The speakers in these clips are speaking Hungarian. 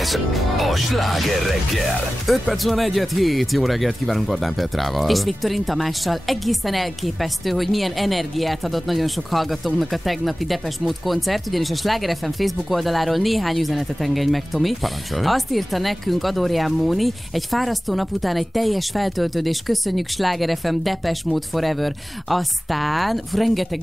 Ez a sláger reggel. 5 perc van egyet, 7. Jó reggelt kívánunk Ardán Petrával. És Viktorin Tamással egészen elképesztő, hogy milyen energiát adott nagyon sok hallgatónknak a tegnapi Depes Mód koncert, ugyanis a Sláger FM Facebook oldaláról néhány üzenetet engedj meg, Tomi. Parancsolj. Azt írta nekünk Adorján Móni, egy fárasztó nap után egy teljes feltöltődés, köszönjük Sláger FM Depes Mód Forever. Aztán rengeteg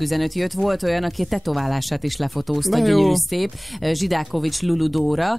üzenet jött, volt olyan, aki a tetoválását is lefotózta, gyönyörű szép, Zsidákovics Luludóra.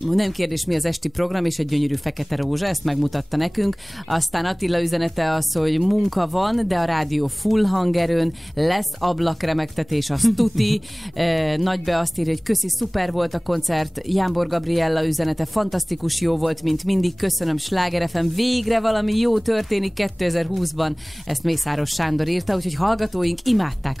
Nem kérdés, mi az esti program, és egy gyönyörű fekete rózsa, ezt megmutatta nekünk. Aztán Attila üzenete az, hogy munka van, de a rádió full hangerőn, lesz ablakremegtetés, az tuti. Eh, Nagybe azt írja, hogy köszi, szuper volt a koncert. Jánbor Gabriella üzenete, fantasztikus jó volt, mint mindig. Köszönöm, Sláger FM. Végre valami jó történik 2020-ban. Ezt Mészáros Sándor írta, úgyhogy hallgatóink imádták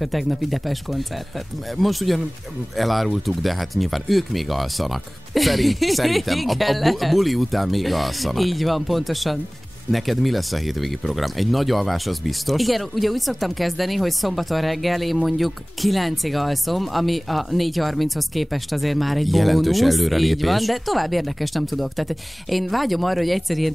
a tegnapi Depes koncertet. Most ugyan elárultuk, de hát nyilván ők még alszanak. Szerint, szerintem a, Igen, a lehet. buli után még alszanak. Így van, pontosan. Neked mi lesz a hétvégi program? Egy nagy alvás az biztos. Igen, ugye úgy szoktam kezdeni, hogy szombaton reggel én mondjuk 9-ig alszom, ami a 4.30-hoz képest azért már egy Jelentős bónusz. előrelépés. Így van, de tovább érdekes nem tudok. Tehát én vágyom arra, hogy egyszer ilyen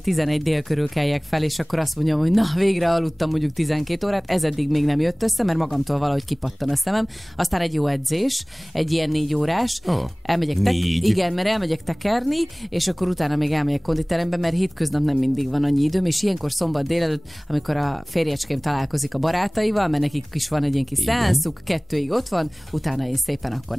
11 dél körül keljek fel, és akkor azt mondjam, hogy na, végre aludtam mondjuk 12 órát, ez eddig még nem jött össze, mert magamtól valahogy kipattan a szemem. Aztán egy jó edzés, egy ilyen négy órás. Ó, elmegyek tek- négy. igen, mert elmegyek tekerni, és akkor utána még elmegyek konditerembe, mert hétköznap nem mindig van annyi időm, és ilyenkor szombat délelőtt, amikor a férjecském találkozik a barátaival, mert nekik is van egy ilyen kis Igen. szeánszuk, kettőig ott van, utána én szépen akkor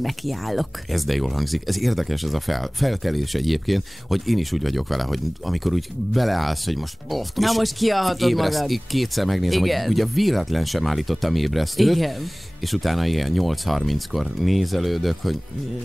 nekiállok. Ez de jól hangzik. Ez érdekes ez a fel, felkelés egyébként, hogy én is úgy vagyok vele, hogy amikor úgy beleállsz, hogy most... Oh, Na, most kialhatod magad. Kétszer megnézem, Igen. hogy ugye véletlen sem állítottam ébresztőt. Igen. És utána ilyen 8.30-kor nézelődök, hogy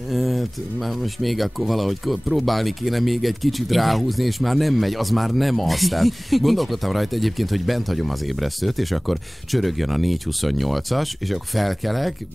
hát, már most még akkor valahogy próbálni kéne még egy kicsit ráhúzni, és már nem megy, az már nem az. Tehát gondolkodtam rajta egyébként, hogy bent hagyom az ébresztőt, és akkor csörögjön a 428-as, és akkor felkelek,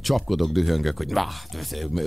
csapkodok, dühöngök, hogy na,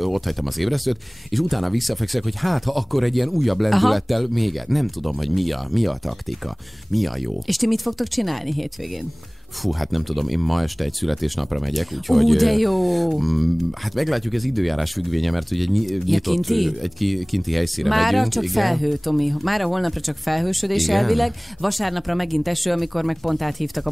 ott hagytam az ébresztőt, és utána visszafekszek, hogy hát, ha akkor egy ilyen újabb lendülettel még egy- nem tudom, hogy mi a, mi a taktika, mi a jó. És ti mit fogtok csinálni hétvégén? Fú, hát nem tudom, én ma este egy születésnapra megyek, úgyhogy... Ú, de jó! Mm, Hát meglátjuk ez időjárás függvénye, mert ugye egy nyi- nyitott, kinti? ö, egy ki, kinti helyszíre Mára megyünk. csak igen. felhő, Tomi. Mára holnapra csak felhősödés Igen. elvileg. Vasárnapra megint eső, amikor meg pont áthívtak a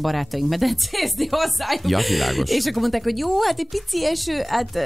barátaink medencézni hozzájuk. Ja, világos. És akkor mondták, hogy jó, hát egy pici eső, hát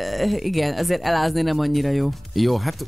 igen, azért elázni nem annyira jó. Jó, hát,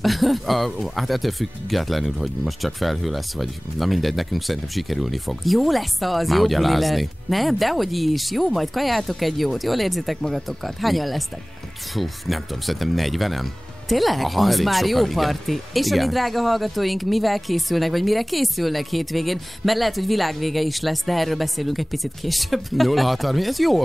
a, hát ettől függetlenül, hogy most csak felhő lesz, vagy na mindegy, nekünk szerintem sikerülni fog. Jó lesz az, Már jó hogy elázni. lesz. Nem, dehogy is. Jó, majd kajáltok egy jót, jól érzitek magatokat. Hányan lesztek? Fú, nem tudom, szerintem 40-en. Tényleg? Aha, az már sokan, jó igen. parti. És Igen. a mi drága hallgatóink mivel készülnek, vagy mire készülnek hétvégén? Mert lehet, hogy világvége is lesz, de erről beszélünk egy picit később. 0630, ez jó,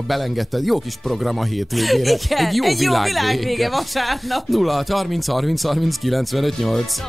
belengedted, jó kis program a hétvégére. Igen, egy jó, egy jó világvége. világvége vasárnap. 0630 30 30 95 8.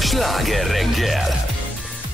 Sláger reggel.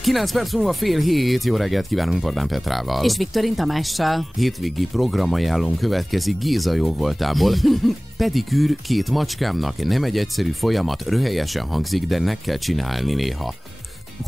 9 perc múlva fél hét, jó reggelt kívánunk Pordán Petrával. És Viktorin Tamással. Hétvégi programajánlón következik Géza jó voltából. Pedikűr két macskámnak nem egy egyszerű folyamat, röhelyesen hangzik, de meg kell csinálni néha.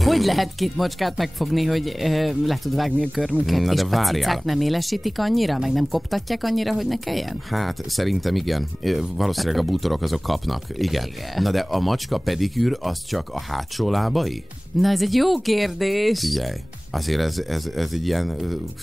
Hogy lehet két macskát megfogni, hogy ö, le tud vágni a körmünket? Na, és de a cicák nem élesítik annyira, meg nem koptatják annyira, hogy ne kelljen? Hát szerintem igen. Valószínűleg a bútorok azok kapnak. Igen. Igen. Na de a macska pedikűr az csak a hátsó lábai? Na, ez egy jó kérdés. Figyelj. Azért ez, ez, ez egy ilyen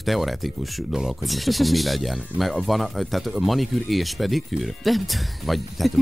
teoretikus dolog, hogy most akkor mi legyen. Meg van a, tehát manikűr és pedikűr? Nem. Vagy, tehát,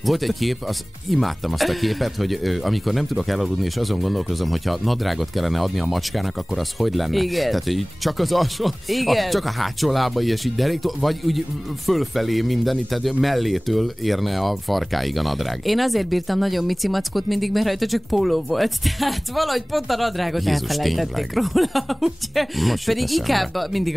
volt egy kép, az, imádtam azt a képet, hogy amikor nem tudok elaludni, és azon gondolkozom, hogyha nadrágot kellene adni a macskának, akkor az hogy lenne? Igen. Tehát, hogy csak az alsó, Igen. A, csak a hátsó lábai, és így derék, vagy úgy fölfelé minden, tehát mellétől érne a farkáig a nadrág. Én azért bírtam nagyon Mici Mackót mindig, mert rajta csak póló volt. Tehát valahogy pont a nadrágot Jézus, elfelejtették tényleg. róla. Ugye? Most Pedig inkább mindig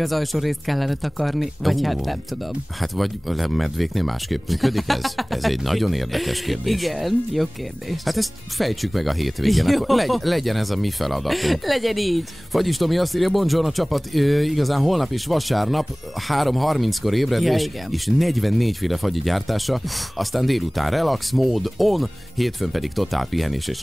az alsó részt kellene takarni. Vagy Ó. hát nem tudom. Hát vagy a medvéknél másképp működik ez? Ez egy nagyon érdekes kérdés. Igen, jó kérdés. Hát ezt fejtsük meg a hétvégén, Jó. akkor legy, legyen ez a mi feladatunk. Legyen így. Fagyis Tomi azt írja, Bonjourno csapat ö, igazán holnap is vasárnap 3.30-kor ébredés, Ja, igen. és 44 féle fagyi gyártása, aztán délután relax mód on, hétfőn pedig totál pihenés és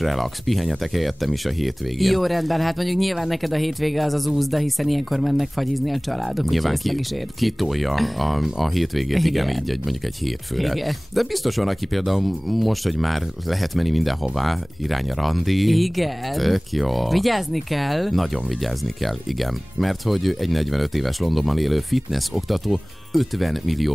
relax. Pihenjetek helyettem is a hétvégén. Jó, rendben, hát mondjuk nyilván nyilván neked a hétvége az az úzda, hiszen ilyenkor mennek fagyizni a családok, Nyilván ki, meg is ért. kitolja a, a hétvégét, igen, Igen. így egy, mondjuk egy hétfőre. Igen. De biztos van, aki például most, hogy már lehet menni mindenhová, irány a randi. Igen. Tök jó. Vigyázni kell. Nagyon vigyázni kell, igen. Mert hogy egy 45 éves Londonban élő fitness oktató 50 millió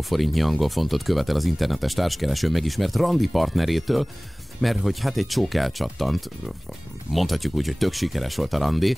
forintnyi angol fontot követel az internetes társkereső megismert randi partnerétől, mert hogy hát egy csók elcsattant, mondhatjuk úgy, hogy tök sikeres volt a randi,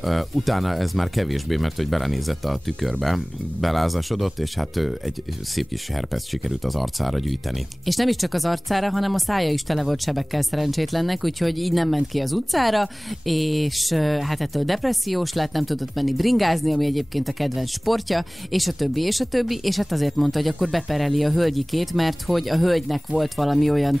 Utána ez már kevésbé, mert hogy belenézett a tükörbe, belázasodott, és hát egy szép kis herpes sikerült az arcára gyűjteni. És nem is csak az arcára, hanem a szája is tele volt sebekkel szerencsétlennek, úgyhogy így nem ment ki az utcára, és hát ettől depressziós lett, nem tudott menni bringázni, ami egyébként a kedvenc sportja, és a többi, és a többi, és hát azért mondta, hogy akkor bepereli a hölgyikét, mert hogy a hölgynek volt valami olyan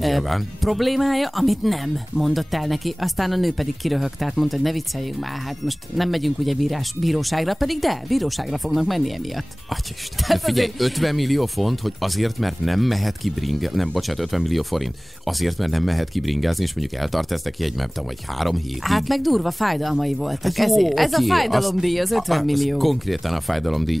ö, nyilván. problémája, amit nem mondott el neki. Aztán a nő pedig kiröhögte, tehát mondta, hogy ne vicceljünk már, hát most nem megyünk ugye bírás, bíróságra, pedig de, bíróságra fognak menni emiatt. Atyisten. De figyelj, azért- 50 millió font, hogy azért, mert nem mehet ki bringázni, nem, bocsánat, 50 millió forint, azért, mert nem mehet ki bringázni, és mondjuk eltart ezt neki egy, nem tudom, vagy három hétig. Hát meg durva fájdalmai voltak. Hát jó, Ezért. Ez a oké, fájdalomdíj, az 50 az millió. Konkrétan a fájdalomdíj,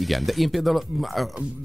igen. De én például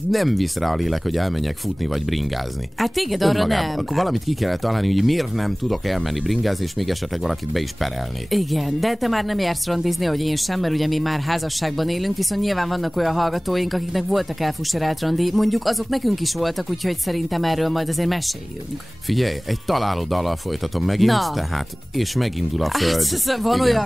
nem visz rá a lélek, hogy elmenjek futni vagy bringázni. Hát téged arra nem. Akkor valamit ki kellett találni, hogy miért nem tudok elmenni bringázni, és még esetleg valakit be is perelni. Igen, de te már nem jársz randizni, hogy én sem, mert ugye mi már házasságban élünk, viszont nyilván vannak olyan hallgatóink, akiknek voltak elfuserált randi, mondjuk azok nekünk is voltak, úgyhogy szerintem erről majd azért meséljünk. Figyelj, egy találó dallal folytatom megint, Na. tehát, és megindul a föld. Hát, van Igen. olyan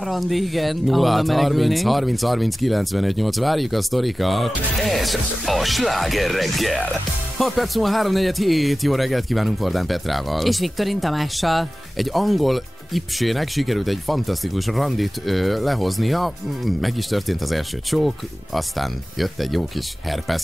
randi, igen, 0 ahol 30 menekülnénk. 30 30 95 8. Várjuk a sztorikat. Ez a sláger reggel. 6 perc múlva 3 4 7. Jó reggelt kívánunk Vardán Petrával. És Viktorin Tamással. Egy angol ipsének sikerült egy fantasztikus randit ö, lehoznia, meg is történt az első csók, aztán jött egy jó kis herpes.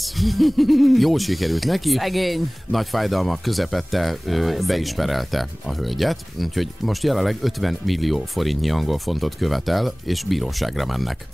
Jó sikerült neki. Szegény. Nagy fájdalmak közepette ö, be is perelte a hölgyet, úgyhogy most jelenleg 50 millió forintnyi angol fontot követel, és bíróságra mennek.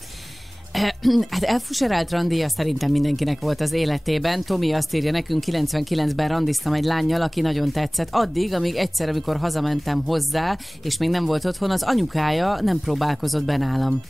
Hát elfuserált randia szerintem mindenkinek volt az életében. Tomi azt írja nekünk, 99-ben randiztam egy lányjal, aki nagyon tetszett. Addig, amíg egyszer, amikor hazamentem hozzá, és még nem volt otthon, az anyukája nem próbálkozott be nálam.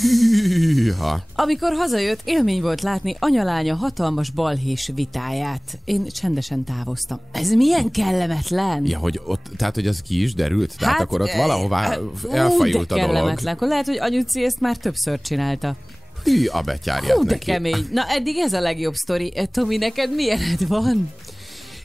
Hűha. Amikor hazajött, élmény volt látni anyalánya hatalmas balhés vitáját. Én csendesen távoztam. Ez milyen kellemetlen! Ja, hogy ott, tehát, hogy az ki is derült? Tehát akkor ott eh, valahová hát, elfajult a dolog. kellemetlen. Akkor lehet, hogy anyuci ezt már többször csinálta. Hű, a betyárját Hú, de neki. kemény. Na, eddig ez a legjobb sztori. Eh, Tomi, neked milyened van?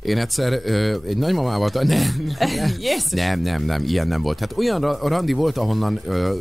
Én egyszer ö, egy nagymamával, ta- nem, Jézus. nem, nem, nem, ilyen nem volt. Hát olyan ra- randi volt, ahonnan ö,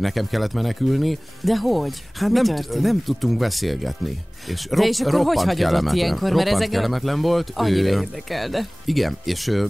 nekem kellett menekülni, De hogy? hát Mi nem, történt? nem tudtunk beszélgetni. És, De és akkor hogy hagyod kellemetlen. ilyenkor? Mert ezek- kellemetlen volt. Annyira Ö, érdekel, de... Igen, és ö,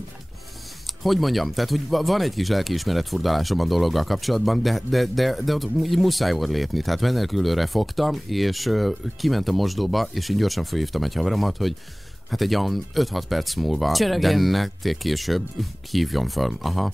hogy mondjam, tehát hogy va- van egy kis lelkiismeret furdalásom a dologgal kapcsolatban, de, de, de, de ott muszáj volt lépni. Tehát menekülőre fogtam, és ö, kiment a mosdóba, és én gyorsan felhívtam egy haveromat, hogy hát egy olyan 5-6 perc múlva, Csörögjön. de ne később hívjon föl. Aha.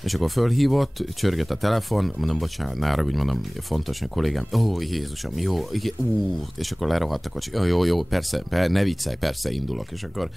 És akkor fölhívott, csörgött a telefon, mondom, bocsánat, ne arra, úgy mondom, fontos, hogy kollégám, ó, Jézusom, jó, ú, és akkor lerohadt a kocsi, jó, jó, jó, persze, per, ne viccelj, persze indulok, és akkor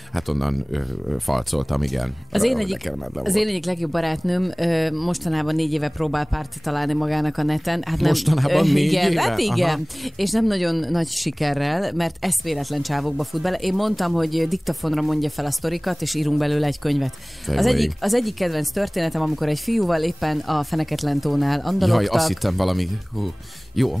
hát onnan ö, ö, falcoltam, igen. Az én, Ö, egyik, az én egyik legjobb barátnőm ö, mostanában négy éve próbál párt találni magának a neten. Hát nem, Mostanában négy igen, éve? Hát igen, Aha. és nem nagyon nagy sikerrel, mert eszméletlen csávokba fut bele. Én mondtam, hogy diktafonra mondja fel a sztorikat, és írunk belőle egy könyvet. Az egyik, az egyik kedvenc történetem, amikor egy fiúval éppen a Feneketlen tónál Jaj, andalogtak. azt hittem valami, hú, jó,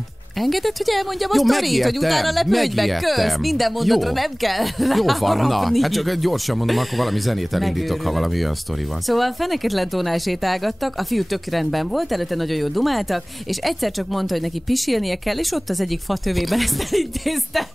Engedett, hogy elmondjam a Jó, sztorit, hogy megijedtem, utána lepődj meg, megijedtem. kösz, minden mondatra Jó. nem kell jó van, na, hát csak gyorsan mondom, akkor valami zenét elindítok, ha valami olyan sztori van. Szóval feneketlen tónál sétálgattak, a fiú tök rendben volt, előtte nagyon jó dumáltak, és egyszer csak mondta, hogy neki pisilnie kell, és ott az egyik fatövében ezt elintézte.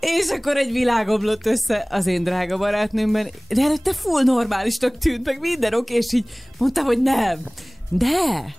És akkor egy világ omlott össze az én drága barátnőmben, de előtte full normálisnak tűnt, meg minden oké, és így mondta, hogy nem. De!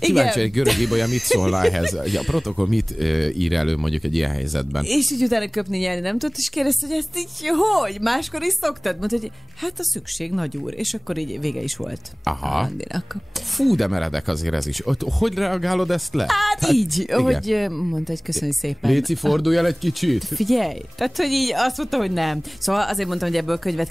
Kíváncsi, Igen. egy görög ibolya mit szól ehhez? Ugye A protokoll mit ír elő mondjuk egy ilyen helyzetben? És így utána köpni nyelni nem tudott, és kérdezte, hogy ezt így hogy? Máskor is szoktad? Mondta, hogy hát a szükség nagy úr, és akkor így vége is volt. Aha. A randinak. Fú, de meredek azért ez is. Hogy reagálod ezt le? Hát így, igen. hogy mondta, hogy köszönjük szépen. Léci, fordulj el egy kicsit. Figyelj, tehát hogy így azt mondta, hogy nem. Szóval azért mondtam, hogy ebből könyvet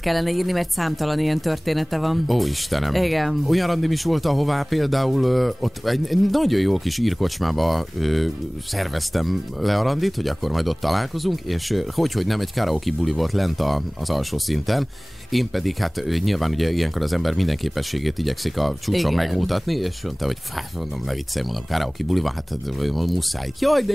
kellene írni, mert számtalan ilyen története van. Ó, Istenem. Igen. Olyan randim is volt, ahová például ö, ott egy, egy nagyon jó kis írkocsmába ö, szerveztem le a randit, hogy akkor majd ott találkozunk, és hogy, hogy nem egy karaoke buli volt lent a, az alsó szinten, én pedig hát nyilván ugye ilyenkor az ember minden képességét igyekszik a csúcson Igen. megmutatni, és mondta, hogy fá, mondom, ne viccelj, mondom, karaoke buli van, hát ö, muszáj. Jaj, de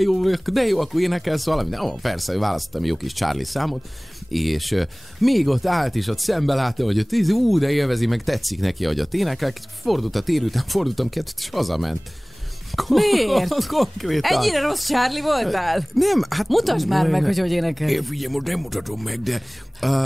jó, de jó, akkor énekelsz valamit. No, persze, választottam jó kis Charlie számot, és még ott állt is, ott szembe láttam, hogy ott ú, de élvezi, meg tetszik neki, hogy ott énekel, fordult a tér után, fordultam kettőt, és hazament. Miért? Konkrétan. Ennyire rossz Charlie voltál? Nem, hát... Mutasd már meg, hogy hogy énekel. Én figyelj, most nem mutatom meg, de uh,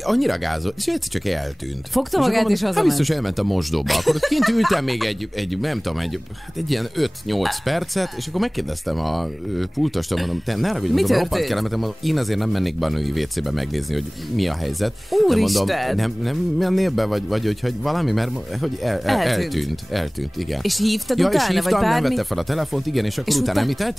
annyira gázolt, és egyszer csak eltűnt. Fogta magát, mondom, és Hát hazament. biztos elment a mosdóba. Akkor ott kint ültem még egy, egy nem tudom, egy, hát egy ilyen 5-8 percet, és akkor megkérdeztem a pultostól, mondom, te ne ragudj, mondom, roppant kellemetlen, mondom, én azért nem mennék be a női WC-be megnézni, hogy mi a helyzet. Úristen! De mondom, nem, nem mennél be, vagy, vagy hogy, hogy valami, mert hogy el, el, Eltűnt. eltűnt. eltűnt. igen. És hívtad ja, utána, és hívtam, vagy nem vette fel a telefont, igen, és akkor És utána utána- mit telt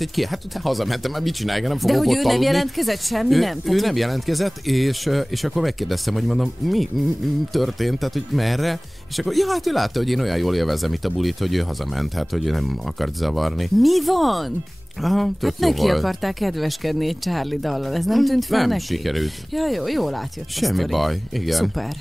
egy ki? Hát utána hazamentem, már mit csinálják, nem De fogok hogy ott ő nem aludni. jelentkezett semmi, Ő, nem? ő Tehát, nem jelentkezett, és, és akkor megkérdeztem, hogy mondom, mi, mi, mi történt, tehát hogy merre, és akkor, ja, hát ő látta, hogy én olyan jól élvezem itt a bulit, hogy ő hazament, hát hogy ő nem akart zavarni. Mi van? Aha, tök Hát jó neki volt. akarták kedveskedni egy Charlie dallal. Ez nem tűnt fel Nem neki? sikerült. Ja, jó, jól átjött a Semmi sztori. baj, igen. Szuper.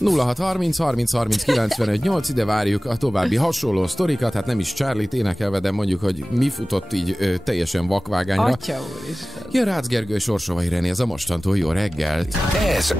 0630 30 30 91 8, ide várjuk a további hasonló sztorikat, hát nem is Charlie-t énekelve, de mondjuk, hogy mi futott így ö, teljesen vakvágányra. Atya úristen. Jön Rácz Gergő és Orsovai René, ez a mostantól jó reggelt. Ez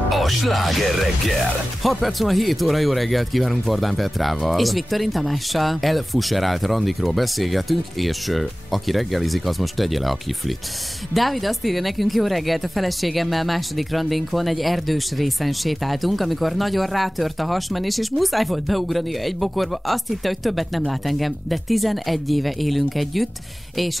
a sláger reggel. 6 perc múlva 7 óra jó reggelt kívánunk Vardán Petrával. És Viktorin Tamással. elfuserált randikról beszélgetünk, és ö, aki reggelizik, az most tegye le a kiflit. Dávid azt írja nekünk, jó reggelt a feleségemmel második randinkon egy erdős részen sétáltunk, amikor nagyon rátört a hasmenés, és muszáj volt beugrania egy bokorba. Azt hitte, hogy többet nem lát engem, de 11 éve élünk együtt, és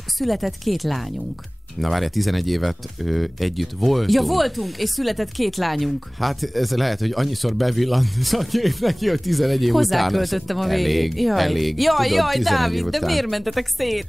született két lányunk. Na várjál, 11 évet ö, együtt voltunk. Ja, voltunk, és született két lányunk. Hát ez lehet, hogy annyiszor bevillant a kép neki, hogy 11 év után. Hozzáköltöttem a elég, végén. Jaj, elég. jaj, Tudod, jaj 11 év Dávid, de miért mentetek szét?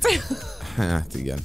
Hát igen,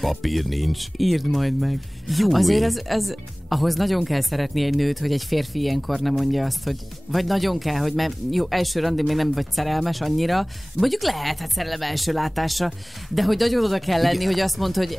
papír nincs. Írd majd meg. Júj. Azért ez, ez, ahhoz nagyon kell szeretni egy nőt, hogy egy férfi ilyenkor nem mondja azt, hogy vagy nagyon kell, hogy mert jó, első randi még nem vagy szerelmes annyira, mondjuk lehet, hát szerelem első látásra, de hogy nagyon oda kell lenni, hogy azt mondd, hogy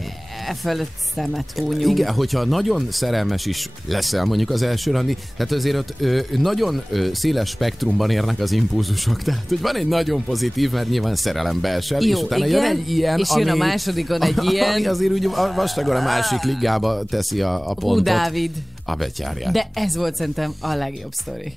e fölött szemet húnyunk. Igen, hogyha nagyon szerelmes is leszel mondjuk az első randi, tehát azért ott ö, nagyon ö, széles spektrumban érnek az impulzusok, tehát hogy van egy nagyon pozitív, mert nyilván szerelem beesel, Jó, és utána igen, jön egy ilyen, és jön a másodikon egy ilyen. ami azért úgy vastagon a másik ligába teszi a, a Hú, pontot. Dávid. A betyárját. De ez volt szerintem a legjobb sztori.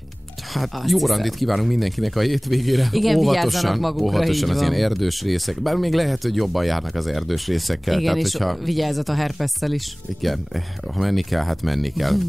Hát Azt jó hiszem. randit kívánunk mindenkinek a hétvégére. Igen, óvatosan, magukra, óvatosan az van. ilyen erdős részek. Bár még lehet, hogy jobban járnak az erdős részekkel. Igen, tehát, és hogyha, vigyázzat a herpesszel is. igen, ha menni kell, hát menni kell. Mhm.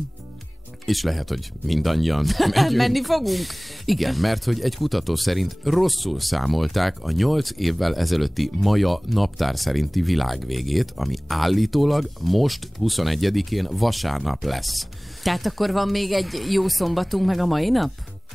És lehet, hogy mindannyian megyünk. Menni fogunk. Igen, mert hogy egy kutató szerint rosszul számolták a 8 évvel ezelőtti Maja naptár szerinti világvégét, ami állítólag most 21-én vasárnap lesz. Tehát akkor van még egy jó szombatunk meg a mai nap?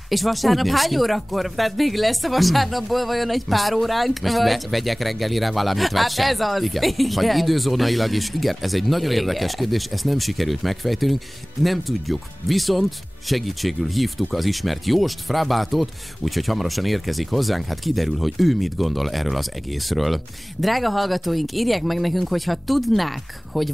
És vasárnap hány ki. órakor? Tehát még lesz a vasárnapból vajon egy pár óránk? Most vagy... ve- vegyek reggelire valamit, vagy Hát sem. ez az, Igen. igen. Vagy időzónailag is. Igen, ez egy nagyon Igen. érdekes kérdés, ezt nem sikerült megfejtenünk. Nem tudjuk. Viszont segítségül hívtuk az ismert Jóst Frabátot, úgyhogy hamarosan érkezik hozzánk, hát kiderül, hogy ő mit gondol erről az egészről. Drága hallgatóink, írják meg nekünk, hogy ha tudnák, hogy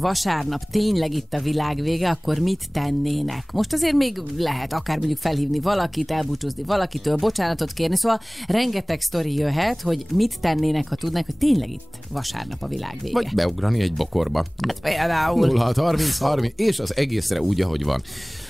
vasárnap tényleg itt a világ vége, akkor mit tennének? Most azért még lehet akár mondjuk felhívni valakit, elbúcsúzni valakitől, bocsánatot kérni, szóval rengeteg sztori jöhet, hogy mit tennének, ha tudnák, hogy tényleg itt vasárnap a világ vége. Vagy beugrani egy bokorba. Hát például. 0630 30, és az egészre úgy, ahogy van.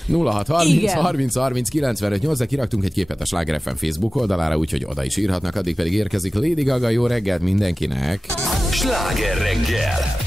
0630 Igen. 30 30 95 8, de kiraktunk egy képet a Sláger FM Facebook oldalára, úgyhogy oda is írhatnak, addig pedig érkezik Lady Gaga, jó reggelt mindenkinek! Sláger reggel.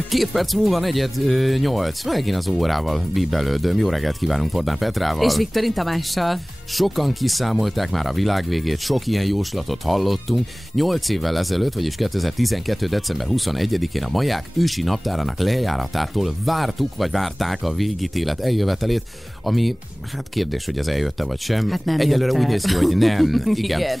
Két perc múlva negyed ö, nyolc, megint az órával bíbelődöm. Jó reggelt kívánunk Pordán Petrával. És Viktorin Tamással. Sokan kiszámolták már a világ végét, sok ilyen jóslatot hallottunk. Nyolc évvel ezelőtt, vagyis 2012. december 21-én a maják ősi naptárának lejáratától vártuk, vagy várták a végítélet eljövetelét, ami, hát kérdés, hogy ez eljött vagy sem. Hát nem Egyelőre jött úgy néz ki, hogy nem. Igen. Igen,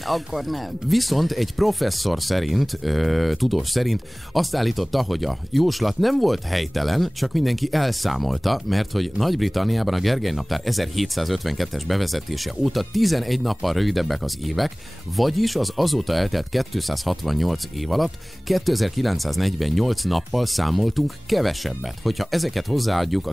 akkor nem. Viszont egy professzor szerint, ö, tudós szerint azt állította, hogy a jóslat nem volt helytelen, csak mindenki elszámolta, mert hogy Nagy-Britanniában a Gergely naptár 1752-es bevezetése óta 11 nappal rövidebbek az évek, vagyis az azóta eltelt 268 év alatt 2948 nappal számoltunk kevesebbet. Hogyha ezeket hozzáadjuk a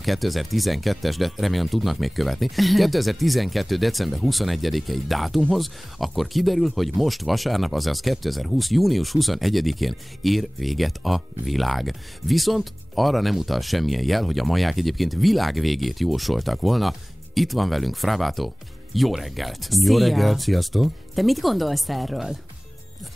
2012-es, de remélem tudnak még követni, 2012. december 21-i dátumhoz, akkor kiderül, hogy most vasárnap, azaz 2020. június 21-én ér véget a világ. Viszont arra nem utal semmilyen jel, hogy a maják egyébként világ végét jósoltak volna. Itt van velünk Fravato. Jó reggelt! Jó Szia! reggelt, sziasztok! Te mit gondolsz erről?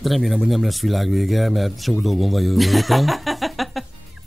Remélem, hogy nem lesz világvége, mert sok dolgom van jövő héten.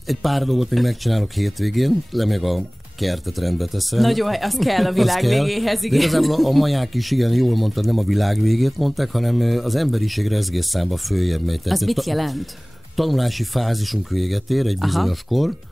Egy pár dolgot még megcsinálok hétvégén, le meg a kertet rendbe teszem. Nagyon, az kell a világ kell. végéhez, De igen. igazából a, maják is, igen, jól mondtad, nem a világ végét mondták, hanem az emberiség rezgésszámba följebb megy. Az mit jelent? tanulási fázisunk véget ér egy Aha. bizonyos kor, ö,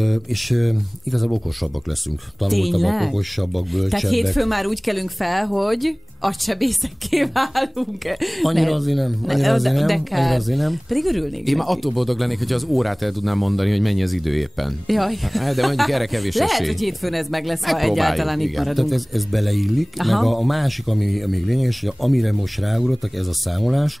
és igazából okosabbak leszünk. Tanultabbak, Tényleg? okosabbak, Tehát bölcsebbek. hétfőn már úgy kelünk fel, hogy agysebészekké válunk. Annyira Ne- azért nem, ne- annyira azért de- nem, de kár. annyira azért nem. Pedig örülnék Én már attól boldog lennék, hogyha az órát el tudnám mondani, hogy mennyi az idő éppen. Jaj. Hát, De mondjuk erre kevés Lehet, esély. hogy hétfőn ez meg lesz, ha egyáltalán itt maradunk. Tehát ez, ez beleillik, Aha. Meg a, a másik, ami ami még lényeges, hogy amire most ráugrottak, ez a számolás,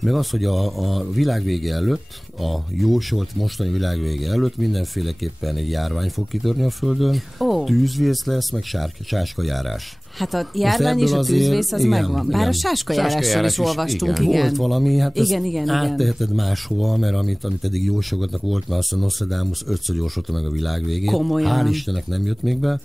meg az, hogy a, a világvége előtt, a jósolt mostani világvége előtt mindenféleképpen egy járvány fog kitörni a Földön, Ó. tűzvész lesz, meg sár, sáskajárás. Hát a járvány és a azért- tűzvész az igen, megvan. Bár a igen. sáskajárásról Sáskajárás is is, olvastunk, igen. igen. Volt valami, hát Igen, igen, igen. átteheted máshova, mert amit, amit eddig jósogatnak volt, már azt a Nostradamus ötször jósolta meg a világ végét. Komolyan. Hál' Istennek nem jött még be,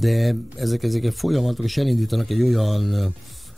de ezek, ezek egy folyamatok, és elindítanak egy olyan,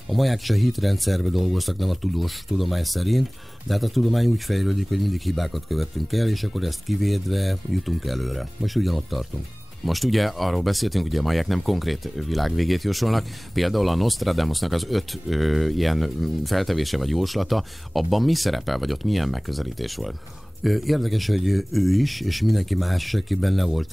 a maják is a hitrendszerbe dolgoztak, nem a tudós tudomány szerint, de hát a tudomány úgy fejlődik, hogy mindig hibákat követünk el, és akkor ezt kivédve jutunk előre. Most ugyanott tartunk. Most ugye arról beszéltünk, ugye a maják nem konkrét világvégét jósolnak, például a Nostradamusnak az öt ö, ilyen mm, feltevése vagy jóslata, abban mi szerepel, vagy ott milyen megközelítés volt? Érdekes, hogy ő is, és mindenki más, aki benne volt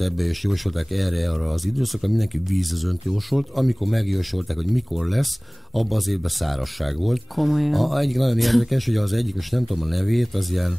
ebbe, és jósolták erre, arra az időszakra, mindenki vízözönt jósolt. Amikor megjósolták, hogy mikor lesz, abban az évben szárasság volt. Komolyan. A, egyik nagyon érdekes, hogy az egyik, most nem tudom a nevét, az ilyen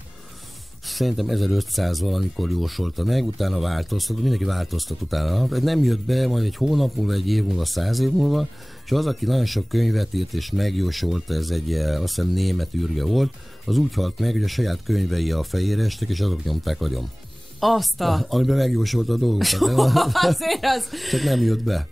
szerintem 1500 valamikor jósolta meg, utána változtat, mindenki változtat utána. Nem jött be, majd egy hónap múlva, egy év múlva, száz év múlva, és az, aki nagyon sok könyvet írt és megjósolta, ez egy, eh, azt hiszem német űrge volt, az úgy halt meg, hogy a saját könyvei a fejére estek, és azok nyomták agyom. Azt a... Amiben megjósolta a dolgokat, Azért az, csak nem jött be.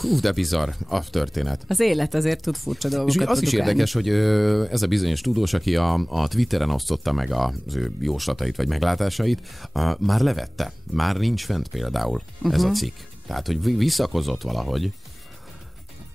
Hú, de bizarr a történet. az élet azért tud furcsa És dolgokat ugye az is érdekes, hogy ö, ez a bizonyos tudós, aki a, a Twitteren osztotta meg az ő jóslatait vagy meglátásait, uh, már levette. Már nincs fent például uh-huh. ez a cikk. Tehát, hogy vi- visszakozott valahogy.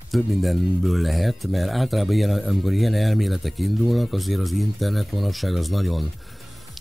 több mindenből lehet, mert általában ilyen, amikor ilyen elméletek indulnak, azért az internet manapság az nagyon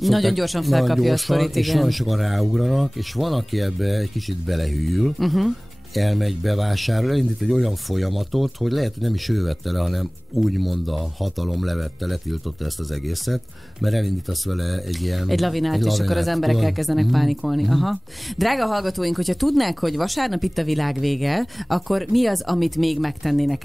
Nagyon gyorsan felkapja a sztorit, és igen. nagyon sokan ráugranak, és van, aki ebbe egy kicsit belehűl, uh-huh. Elmegy, bevásárol, elindít egy olyan folyamatot, hogy lehet, hogy nem is ő vette le, hanem úgymond a hatalom levette, letiltotta ezt az egészet, mert elindítasz vele egy ilyen... Egy lavinát, egy és lavinát, akkor az emberek tudod? elkezdenek Mhm. pánikolni. Aha. Drága hallgatóink, hogyha tudnák, hogy vasárnap itt a világ vége, akkor mi az, amit még megtennének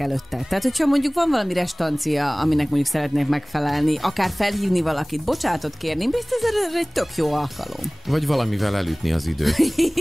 előtte? Tehát, hogyha mondjuk van valami restancia, aminek mondjuk szeretnék megfelelni, akár felhívni valakit, bocsátot kérni, biztos ez ez egy tök jó alkalom. Vagy valamivel elütni az időt.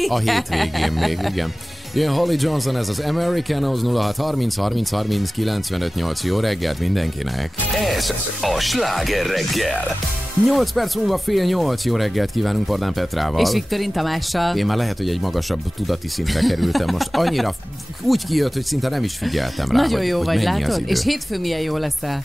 A hétvégén még, igen. Jön Holly Johnson, ez az Americanos 06 30 30 30 95 8. Jó reggelt mindenkinek! Ez a sláger reggel. 8 perc múlva fél 8. Jó reggelt kívánunk Pordán Petrával. És Viktorin Tamással. Én már lehet, hogy egy magasabb tudati szintre kerültem most. Annyira úgy kijött, hogy szinte nem is figyeltem rá. Nagyon hogy, jó hogy vagy, látod? És hétfő milyen jó leszel.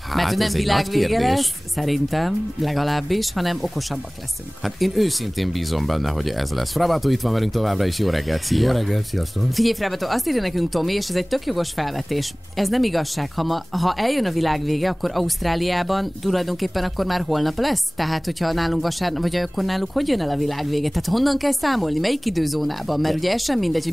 Hát, Mert nem világvége lesz, szerintem, legalábbis, hanem okosabbak leszünk. Hát én őszintén bízom benne, hogy ez lesz. Frabátó itt van velünk továbbra is. Jó reggelt, szia! Jó reggelt, sziasztok! Figyelj, Frábató, azt írja nekünk Tomi, és ez egy tök jogos felvetés. Ez nem igazság. Ha, ma, ha eljön a világ vége, akkor Ausztráliában tulajdonképpen akkor már holnap lesz? Tehát, hogyha nálunk vasárnap, vagy akkor náluk hogy jön el a világ vége? Tehát honnan kell számolni? Melyik időzónában? Mert ugye ez sem mindegy, hogy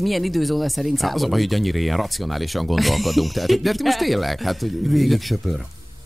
milyen időzóna szerint Hát az a számolunk. baj, hogy annyira ilyen racionálisan gondolkodunk. Tehát, de most tényleg, hát, hogy Végig söpör.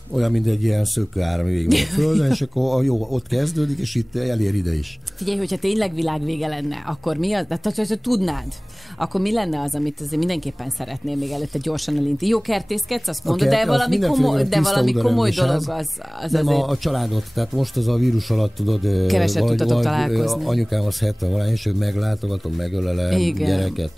Olyan, mint egy ilyen szökőár, ami végig van a földön, és akkor a jó, ott kezdődik, és itt elér ide is. Figyelj, hogyha tényleg világvége lenne, akkor mi az? Tehát, hogyha tudnád, akkor mi lenne az, amit azért mindenképpen szeretném még előtte gyorsan elinti? Jó kertészkedsz, azt mondod, kert- de valami komoly, de valami komoly dolog az, az nem azért... a, a családot, tehát most az a vírus alatt tudod, Keveset vagy, tudtatok találkozni. Anyukám az 70 valány, és ő meglátogatom, megölelem, gyereket,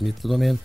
mit tudom én.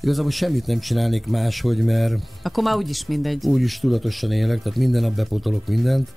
Igazából semmit nem csinálnék máshogy, mert Akkor már úgyis mindegy. úgyis tudatosan élek, tehát minden nap bepotolok mindent.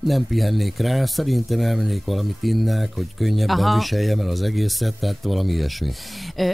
Nem pihennék rá, szerintem elmennék valamit innek, hogy könnyebben Aha. Viseljem el az egészet, tehát valami ilyesmi.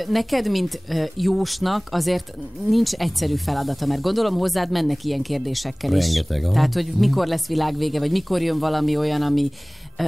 Neked, mint jósnak, azért nincs egyszerű feladata, mert gondolom hozzád mennek ilyen kérdésekkel is. Rengeteg, aha. Tehát, hogy mikor lesz világvége, vagy mikor jön valami olyan, ami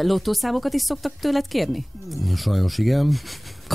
lottószámokat is szoktak tőled kérni? Sajnos igen.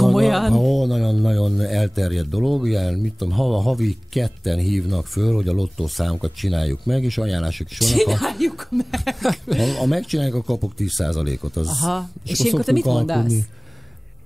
Komolyan? Na- Nagyon-nagyon elterjedt dolog, ilyen, mit tudom, ha, havi ketten hívnak föl, hogy a lottószámokat csináljuk meg, és ajánlások is vannak. Ha, Csináljuk meg! ha, ha megcsináljuk, akkor kapok 10%-ot. Az, Aha. És akkor ilyenkor te mit mondasz? alkudni.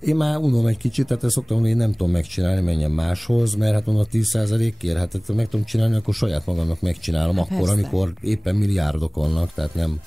Én már unom egy kicsit, tehát ezt szoktam mondani, hogy nem tudom megcsinálni, menjen máshoz, mert hát mondom a 10% kér, hát ezt meg tudom csinálni, akkor saját magamnak megcsinálom, Hát akkor, persze. amikor éppen milliárdok vannak, tehát nem.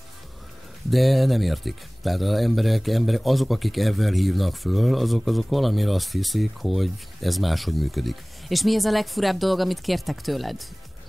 De nem értik. Tehát az emberek, emberek, azok, akik ebben hívnak föl, azok, azok valamire azt hiszik, hogy ez máshogy működik. És mi ez a legfurább dolog, amit kértek tőled?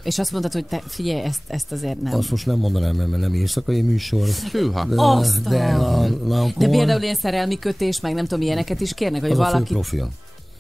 És azt mondtad, hogy te figyelj, ezt, ezt azért nem. Azt most nem mondanám, mert nem éjszakai műsor. Hűha. De, Azt a- de, a, na, akkor De például ilyen szerelmi kötés, meg nem tudom, ilyeneket is kérnek, hogy az a fő valaki... profil.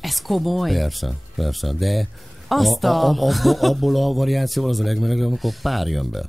Ez komoly. Persze, persze, de Azt a, a- a, a, abból, abból a variációval az a legmenőbb, amikor pár jön be.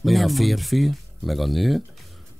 Bejön a férfi, meg a nő,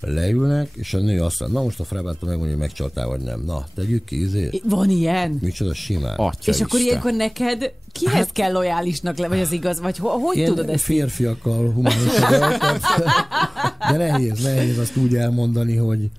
leülnek, és a nő azt mondja, na most a Frábától megmondja, hogy megcsaltál vagy nem. Na, tegyük ki, izé. Van ilyen? Micsoda simán. Atya és akkor Isten. ilyenkor neked kihez kell lojálisnak le, vagy az igaz, vagy ho- hogy Ilyen tudod ezt? férfiakkal humánosodok, de nehéz, nehéz azt úgy elmondani, hogy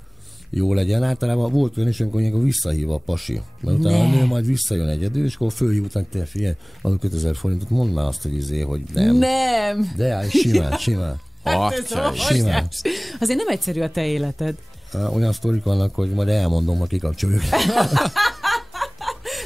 jó legyen. Általában volt olyan is, amikor ilyenkor visszahív a pasi. Mert utána Ne. a nő majd visszajön egyedül, és akkor fölhív után, te figyelj, adok 5000 forintot, mondd már azt, hogy izé, hogy nem. Nem. De áll, simán, simán. Atya Simán. Azért nem egyszerű a te életed. Olyan sztorik vannak, hogy majd elmondom, ha kikapcsoljuk.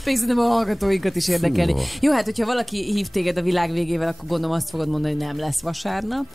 Pedig szerintem a hallgatóinkat is érdekelni. Fú. Jó, hát hogyha valaki hív téged a világ végével, akkor gondolom azt fogod mondani, hogy nem lesz vasárnap.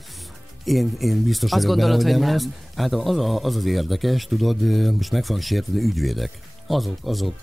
Én, én biztos Azt vagyok benne, gondolod, hogy nem, hogy lesz. nem. Általában az, a, az az érdekes, tudod, most meg fognak sérteni ügyvédek. Azok, azok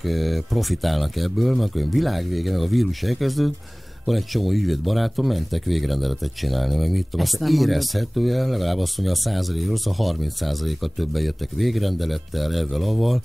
profitálnak ebből, mert akkor világvége, meg a vírus elkezdődött, van egy csomó ügyvéd barátom, mentek végrendeletet csinálni, meg mit tudom, azt érezhetően, legalább azt mondja a százalék rossz, a 30 százaléka többen jöttek végrendelettel, ezzel, avval,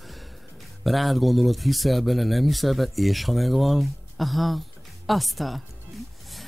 mert átgondolod, hiszel benne, nem hiszel benne, és ha megvan, Aha. Azt a...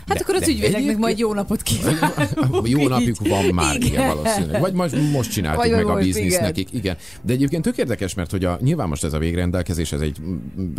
Hát De- akkor az de ügyvédeknek majd jó napot kívánok. Jó napjuk van már, igen, Igen. valószínűleg. Vagy most, most csináltuk Vagy meg a biznisz igen. nekik, igen. De egyébként tök érdekes, mert hogy a, nyilván most ez a végrendelkezés, ez egy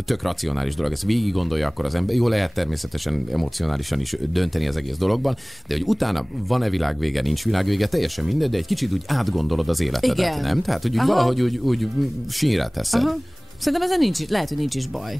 tök racionális dolog, ezt végig gondolja akkor az ember. Jó lehet természetesen emocionálisan is dönteni az egész dologban, de hogy utána van-e világvége, nincs világvége, teljesen mindegy, de egy kicsit úgy átgondolod az életedet, Igen. nem? Tehát, hogy úgy Aha. valahogy úgy, úgy sínre teszed. Aha. Szerintem ezen nincs, lehet, hogy nincs is baj.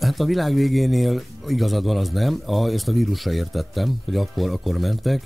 Hát a világ végénél igazad van, az nem. A, ezt a vírusra értettem, hogy akkor, akkor mentek.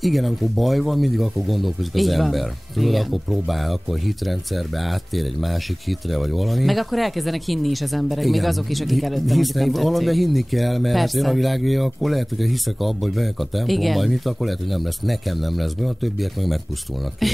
Igen, amikor baj van, mindig akkor gondolkozik az Így van. ember. Tudod, Igen. akkor próbál, akkor hitrendszerbe áttér egy másik hitre, vagy valami. Meg akkor elkezdenek hinni is az emberek, még azok is, akik előtte hisznek, valamiben hinni kell, mert Persze. jön a világ vége, akkor lehet, hogy hiszek abba, hogy bejönnek a templomba, Igen. vagy mit, akkor lehet, hogy nem lesz. Nekem nem lesz be, a többiek meg megpusztulnak.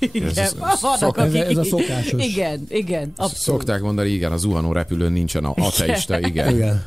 Igen, Ez- vannak, szok- ez- ez a szokásos. Igen, igen, abszolút. Szokták mondani, igen, a zuhanó repülőn nincsen a ateista, igen. Igen.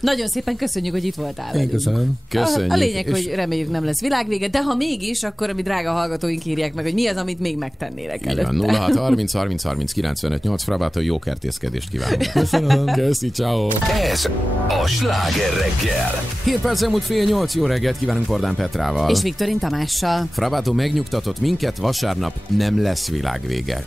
Nagyon szépen köszönjük, hogy itt voltál Én velünk. köszönöm. Köszönjük. A, a lényeg, És- hogy reméljük nem lesz világvége, de ha mégis, akkor a mi drága hallgatóink írják meg, hogy mi az, amit még megtennének előtte. 06 30 30 30 95 8 Frabától jó kertészkedést kívánok. Köszönöm. Köszi, ciao. Ez a sláger reggel. 7 perc elmúlt fél 8, jó reggelt kívánunk Kordán Petrával. És Viktorin Tamással. Frabátó megnyugtatott minket, vasárnap nem lesz világvége.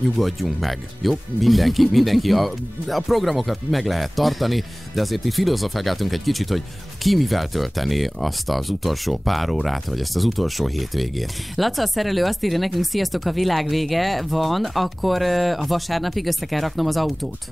Nyugodjunk meg. Jó? Mindenki, mindenki. A, a programokat meg lehet tartani, de azért itt filozofálgáltunk egy kicsit, hogy ki mivel tölteni azt az utolsó pár órát, vagy ezt az utolsó hétvégét. Laca a szerelő azt írja nekünk, sziasztok, a világ vége van, akkor a vasárnapig össze kell raknom az autót.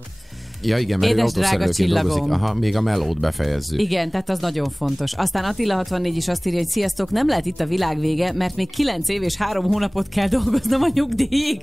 Ja igen, mert Édes drága dolgozik. Aha, még a melót befejezzük. Igen, tehát az nagyon fontos. Aztán Attila 64 is azt írja, hogy sziasztok, nem lehet itt a világ vége, mert még 9 év és 3 hónapot kell dolgoznom a nyugdíjig.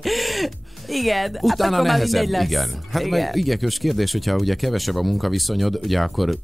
Igen, Utána hát akkor már nehezebb, lesz. igen. Hát igen. meg igekős kérdés, hogyha ugye kevesebb a munkaviszonyod, ugye akkor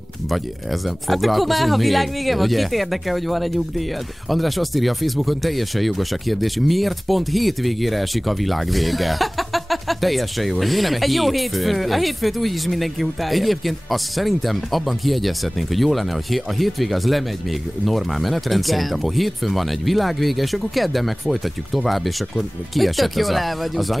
vagy ezzel Hát akkor foglalkozunk már, ha világ vége van, ugye? kit érdekel, hogy van egy nyugdíjad? András azt írja a Facebookon, teljesen jogos a kérdés, miért pont hétvégére esik a világ vége? Teljesen jó. Mi nem Egy jó hétfő. A hétfőt úgyis mindenki utálja. Egyébként azt szerintem abban kiegyezhetnénk, hogy jó lenne, hogy a hétvége az lemegy még normál menetrend Igen. szerint, akkor hétfőn van egy világvége, és akkor kedden meg folytatjuk tovább, és akkor kiesett az a, vagyunk, az a,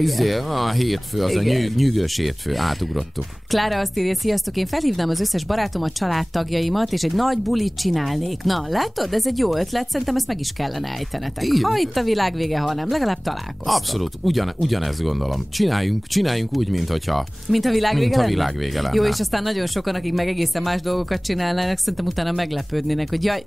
izé, a hétfő, az a Igen. nyű, nyűgös hétfő, átugrottuk. Klára azt írja, sziasztok, én felhívnám az összes barátomat, családtagjaimat, és egy nagy bulit csinálnék. Na, látod, ez egy jó ötlet, szerintem ezt meg is kellene ejtenetek. Igen. Ha itt a világ vége, ha nem, legalább találkoztok. Abszolút, ugyan, ugyanezt gondolom. Csináljunk, csináljunk úgy, mint hogyha Mint a világ Mint vége a világ vége lenne. Jó, és aztán nagyon sokan, akik meg egészen más dolgokat csinálnának, szerintem utána meglepődnének, hogy jaj,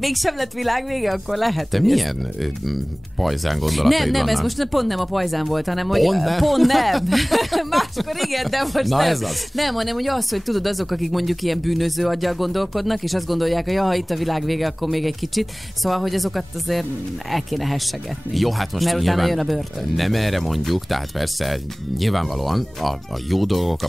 mégsem lett világ vége, akkor lehet. te milyen m, pajzán gondolataid Nem, nem, ez most pont nem a pajzán volt, hanem hogy Pont nem? pont nem. Máskor igen, de most Na, nem. ez az. Nem, hanem hogy az, hogy tudod, azok, akik mondjuk ilyen bűnöző aggyal gondolkodnak, és azt gondolják, hogy ja, itt a világ vége, akkor még egy kicsit. Szóval, hogy azokat azért el kéne hessegetni. Jó, hát most Mert nyilván jön a börtön. nem erre mondjuk, tehát persze nyilvánvalóan a, a jó dolgok, a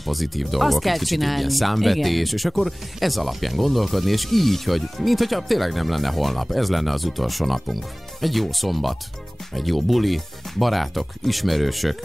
pozitív dolgok, kell egy kicsit csinálni. ilyen számvetés, Igen. és akkor ez alapján gondolkodni, és így, hogy mint hogyha tényleg nem lenne holnap, ez lenne az utolsó napunk. Egy jó szombat, egy jó buli, barátok, ismerősök,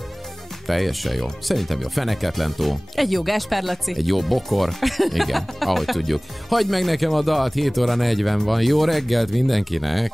teljesen jó. Szerintem jó feneketlen tó, Egy jó Gáspár Laci. egy jó bokor, igen, ahogy tudjuk. Hagyd meg nekem a dalt, 7 óra 40 van. Jó reggelt mindenkinek!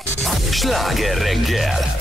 Sláger reggel!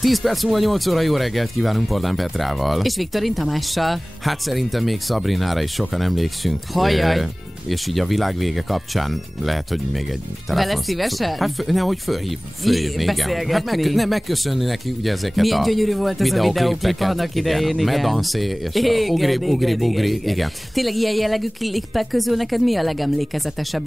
10 perc múlva 8 óra jó reggelt kívánunk Pordán Petrával. És Viktorin Tamással. Hát szerintem még Szabrinára is sokan emlékszünk. Hajjaj. És így a világ vége kapcsán lehet, hogy még egy telefon... Vele szívesen? Hát fő, ne, hogy fölhív, fölhívni, igen. Hát meg, nem, megköszönni neki ugye ezeket Milyen a gyönyörű volt ez a videóklip annak idején, igen. Medancé, és a Igen, ugri, igen, ugri, igen, bugri, igen. igen. Tényleg ilyen jellegű klipek közül neked mi a legemlékezetesebb,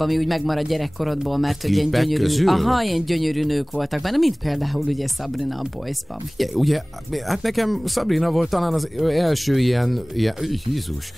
ami úgy megmarad gyerekkorodból, mert hogy ilyen gyönyörű, közül? aha, ilyen gyönyörű nők voltak benne, mint például ugye Sabrina a Boysban. Ugye, ugye, hát nekem Sabrina volt talán az első ilyen, ilyen Jézus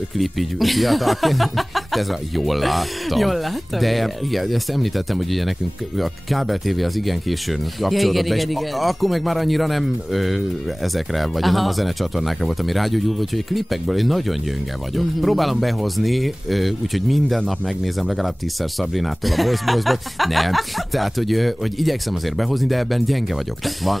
klip így fiatalként. Ez a jól láttam. Jól láttam, De igen. igen, ezt említettem, hogy ugye nekünk a kábel TV az igen későn kapcsolódott igen, be, igen, és igen. a- akkor meg már annyira nem ö, ezekre, vagy Aha. nem a zenecsatornákra volt, ami rágyógyul, úgyhogy klipekből én nagyon gyönge vagyok. Mhm. Uh-huh. Próbálom behozni, ö, úgyhogy minden nap megnézem legalább tízszer Sabrinától a Boys Boysból. Nem. Tehát, hogy, ö, hogy igyekszem azért behozni, de ebben gyenge vagyok. Tehát van,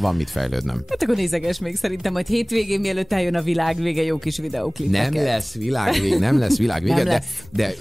van mit fejlődnöm. Hát akkor nézeges még szerintem, hogy hétvégén mielőtt eljön a világ vége, jó kis videóklipeket. Nem lesz világvég, nem lesz világvége, Nem de, de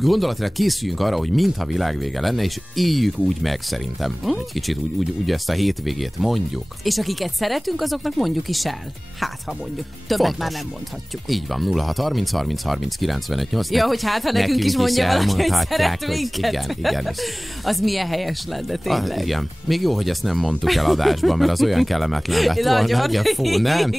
gondolatra készüljünk arra, hogy mintha világvége lenne, és éljük úgy meg szerintem. Hm? Egy kicsit úgy, úgy, úgy ezt a hétvégét mondjuk. És akiket szeretünk, azoknak mondjuk is el. Hát, ha mondjuk. Többet Fontos. már nem mondhatjuk. Így van, 0630 30 30 95 8. Ja, hogy hát, ha nekünk is mondja valaki, hogy szeret minket. Igen, igen. Az milyen helyes lenne, ah, tényleg. igen. Még jó, hogy ezt nem mondtuk el adásban, mert az olyan kellemetlen lett volna. Nagyon. Igen, fú, nem?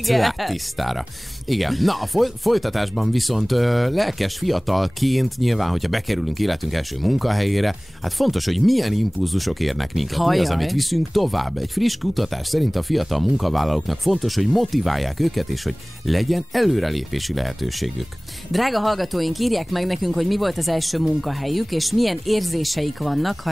Tisztára. Igen. Na, a foly- folytatásban viszont ö, lelkes fiatalként nyilván, hogyha bekerülünk életünk első munkahelyére, hát fontos, hogy milyen impulzusok érnek minket. Mi az, Hajjaj. amit viszünk tovább. Egy friss kutatás szerint a fiatal munkavállalóknak fontos, hogy motiválják őket, és hogy legyen előrelépési lehetőségük. Drága hallgatóink, írják meg nekünk, hogy mi volt az első munkahelyük, és milyen érzéseik vannak, ha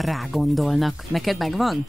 rágondolnak. Neked megvan?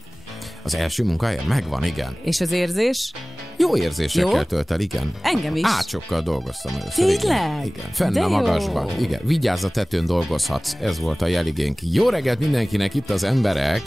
Az első munkahely megvan, igen. És az érzés? Jó érzésekkel Jó? tölt el, igen. Engem is. Ácsokkal dolgoztam először. Tényleg? Igen, igen. fenn De a jó. magasban. Igen, vigyázz a tetőn dolgozhatsz. Ez volt a jeligénk. Jó reggelt mindenkinek, itt az emberek.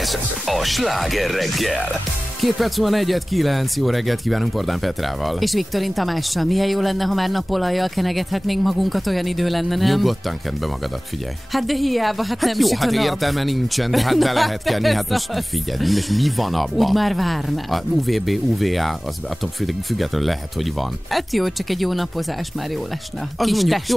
Ez a sláger reggel! Két perc múlva negyed kilenc. Jó reggelt kívánunk Pordán Petrával. És Viktorin Tamással. Milyen jó lenne, ha már napolajjal kenegethetnénk magunkat, olyan idő lenne, nem? Nyugodtan kend be magadat, figyelj. Hát de hiába, hát, Hát nem jó, süt hát a nap. értelme nincsen, de hát be lehet kenni. Hát most figyelj, és mi van abban? Úgy már várnám. A UVB, UVA, az attól függ- függetlenül lehet, hogy van. Hát jó, csak egy jó napozás már jó lesne. Az Kis mondjuk- jó,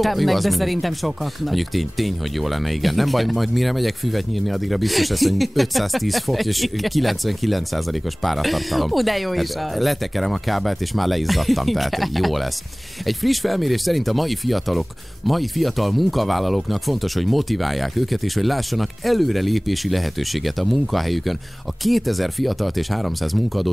testemnek, jó, az de mondjuk- szerintem sokaknak. Mondjuk tény, tény, hogy jó lenne, igen. Nem baj, majd mire megyek füvet nyírni, addigra biztos lesz, hogy 510 fok és 99%-os páratartalom. Ó, de jó is Tehát az. Letekerem a kábelt, és már leizzadtam, tehát jó lesz. Egy friss felmérés szerint a mai fiatalok, mai fiatal munkavállalóknak fontos, hogy motiválják őket, és hogy lássanak előrelépési lehetőséget a munkahelyükön. A 2000 fiatalt és 300 munkadó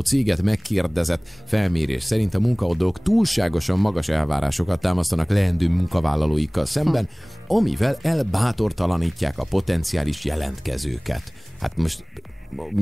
céget megkérdezett felmérés szerint a munkaadók túlságosan magas elvárásokat támasztanak leendő munkavállalóikkal szemben, amivel elbátortalanítják a potenciális jelentkezőket. Hát most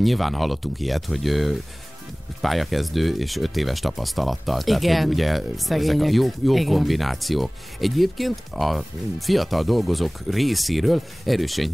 nyilván hallottunk ilyet, hogy pályakezdő és öt éves tapasztalattal. Tehát, Igen, hogy ugye ezek a szegények. jó, jó Igen. kombinációk. Egyébként a fiatal dolgozók részéről erősen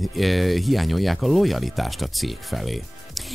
hiányolják a lojalitást a cég felé.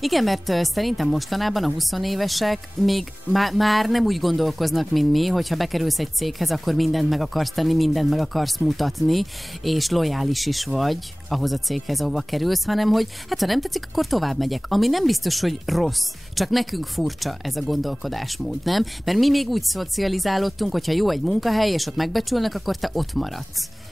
Igen, mert szerintem mostanában a 20 évesek még má- már nem úgy gondolkoznak, mint mi, hogyha bekerülsz egy céghez, akkor mindent meg akarsz tenni, mindent meg akarsz mutatni, és lojális is vagy ahhoz a céghez, ahova kerülsz, hanem hogy hát ha nem tetszik, akkor tovább megyek. Ami nem biztos, hogy rossz, csak nekünk furcsa ez a gondolkodásmód, nem? Mert mi még úgy szocializálódtunk, hogyha jó egy munkahely, és ott megbecsülnek, akkor te ott maradsz.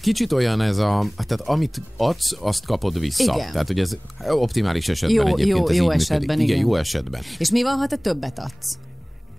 Kicsit olyan ez a, tehát amit adsz, azt kapod vissza. Igen. Tehát, hogy ez optimális esetben Jó- egyébként jó- ez jó így esetben, működik. Igen, igen. jó esetben. És mi van, ha te többet adsz?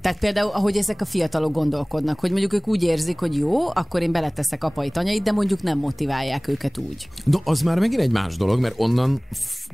Tehát például, ahogy ezek a fiatalok gondolkodnak, hogy mondjuk ők úgy érzik, hogy jó, akkor én beleteszek apai tanyait, de mondjuk nem motiválják őket úgy. No, az már megint egy más dolog, mert onnan,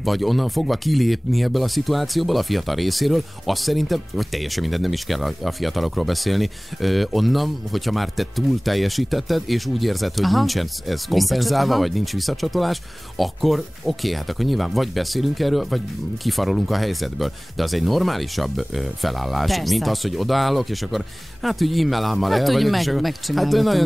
vagy onnan fogva kilépni ebből a szituációból a fiatal részéről, azt szerintem, vagy teljesen minden nem is kell a, fiatalokról beszélni, ö, onnan, hogyha már te túl teljesítetted, és úgy érzed, hogy Aha. nincsen ez kompenzálva, vagy nincs visszacsatolás, akkor oké, hát akkor nyilván vagy beszélünk erről, vagy kifarolunk a helyzetből. De az egy normálisabb felállás, Persze. mint az, hogy odaállok, és akkor hát úgy immelámmal Hát el vagyok, meg- és akkor, hát ő nagyon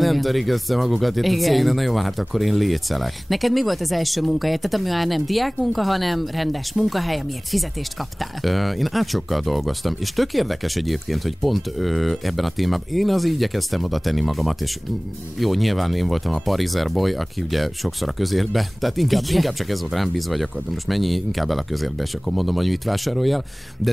nem törik össze magukat itt a Igen. cégnek, na jó, hát akkor én létszelek. Neked mi volt az első munkahelyed? Tehát ami már nem diákmunka, hanem rendes munkahely, amiért fizetést kaptál. Ö, Én átsokkal dolgoztam, és tök érdekes egyébként, hogy pont ö, ebben a témában én az igyekeztem oda tenni magamat, és mm, jó, nyilván én voltam a Pariser boy, aki ugye sokszor a közértbe, tehát inkább, Igen. inkább csak ez volt rám bízva, hogy akkor most mennyi inkább el a közértbe, és akkor mondom, hogy mit vásároljál, de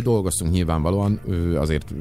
dolgoztunk nyilvánvalóan azért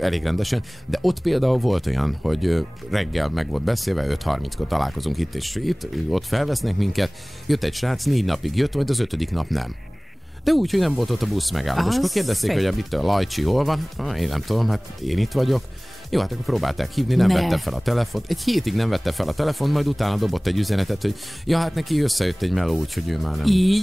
elég rendesen, de ott például volt olyan, hogy reggel meg volt beszélve, 5.30-kor találkozunk itt és itt, ott felvesznek minket, jött egy srác, négy napig jött, majd az ötödik nap nem. De úgy, hogy nem volt ott a busz megálló. És akkor kérdezték, szép. hogy a, mit a Lajcsi hol van. Ah, Én nem tudom, hát én itt vagyok. Jó, hát akkor próbálták hívni, nem Ne. vette fel a telefont. Egy hétig nem vette fel a telefont, majd utána dobott egy üzenetet, hogy ja, hát neki összejött egy meló, úgyhogy ő már nem. Így?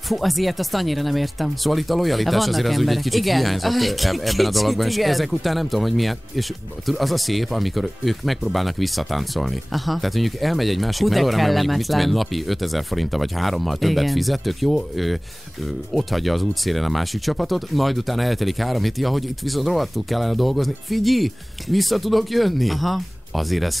Fú, az ilyet azt annyira nem értem. Szóval itt a lojalitás Vannak azért az úgy egy emberek. kicsit Igen. hiányzott e- ebben a kicsit, dologban, és igen. ezek után nem tudom, hogy milyen, és az a szép, amikor ők megpróbálnak visszatáncolni. Aha. Tehát mondjuk elmegy egy másik Hú, melóra, mert mondjuk mit napi 5000 forinttal vagy hárommal többet Igen. fizet, tök jó, ő, ő, ott hagyja az útszélen a másik csapatot, majd utána eltelik három hét, ja, hogy itt viszont rohadtul kellene dolgozni. Figyelj, vissza tudok jönni. Aha. Azért ez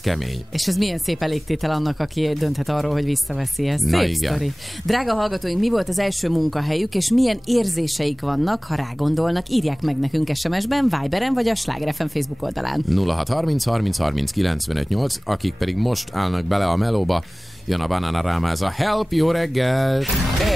kemény. És ez milyen szép elégtétel annak, aki dönthet arról, hogy visszaveszi ezt. Na Szép igen. sztori. Drága hallgatóink, mi volt az első munkahelyük, és milyen érzéseik vannak, ha rágondolnak, írják meg nekünk SMS-ben, Viberen vagy a Sláger FM Facebook oldalán. 0630 30 30 95 8, akik pedig most állnak bele a melóba, jön a Banana Rámáza. Help, jó reggelt!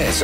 Ez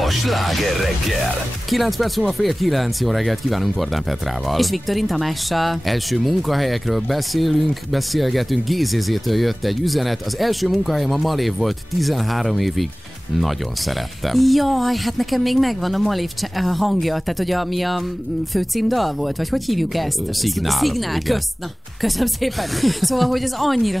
a sláger reggel. 9 perc múlva fél 9, jó reggelt kívánunk Pordán Petrával. És Viktorin Tamással. Első munkahelyekről beszélünk, beszélgetünk, Gézézétől jött egy üzenet. Az első munkahelyem a Malév volt 13 évig. Nagyon szerettem. Jaj, hát nekem még megvan a a hangja, tehát hogy ami a főcímdal volt, vagy hogy hívjuk ezt? Szignál, Szignál, kösz, na, köszönöm szépen. Szóval, hogy ez annyira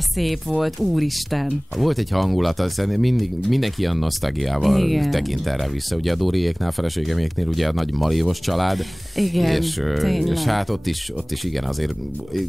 szép volt, úristen. Volt egy hangulata, szerintem mindig, mindenki ilyen nosztalgiával Igen. tekint erre vissza. Ugye a Dóriéknál, feleségeméknél ugye a nagy malévos család. Igen, és, tényleg. és hát ott is, ott is igen, azért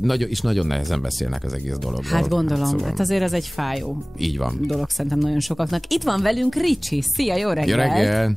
nagyon, és nagyon nehezen beszélnek az egész dologról. Hát gondolom, szóval hát azért ez egy fájó Így van. dolog szerintem nagyon sokaknak. Itt van velünk Ricsi. Szia, jó reggelt! Jó reggel!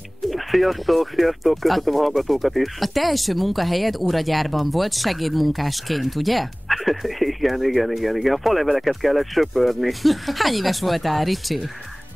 Sziasztok, sziasztok, köszönöm a hallgatókat is. A te első munkahelyed óragyárban volt segédmunkásként, ugye? Igen, igen, igen, igen. A faleveleket kellett söpörni. Hány éves voltál, Ricsi?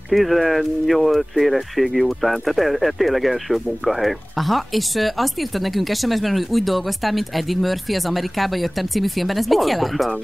18 érettségi után, tehát ez, ez tényleg első munkahely. Aha, és azt írtad nekünk SMS-ben, hogy úgy dolgoztál, mint Eddie Murphy az Amerikába jöttem című filmben. Ez mit jelent? Pontosan.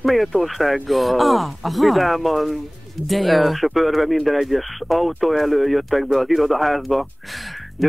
Méltósággal, Ah, aha. vidáman, De jó. elsöpörve minden egyes autó elő jöttek be az irodaházba.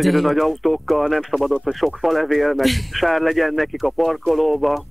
Gyönyörű jó. nagy autókkal, nem szabadott, hogy sok falevél, meg sár legyen nekik a parkolóba.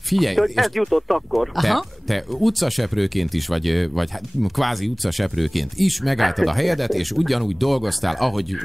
Figyelj, Úgyhogy ez jutott akkor. te, Aha. te utcaseprőként is, vagy, vagy hát kvázi utcaseprőként is megálltad a helyedet, és ugyanúgy dolgoztál, ahogy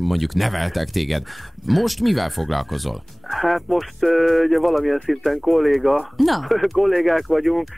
mondjuk neveltek téged. Most mivel foglalkozol? Hát most ugye valamilyen szinten kolléga, Na. kollégák vagyunk.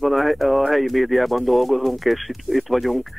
A, hely- a helyi médiában dolgozunk, és itt, itt vagyunk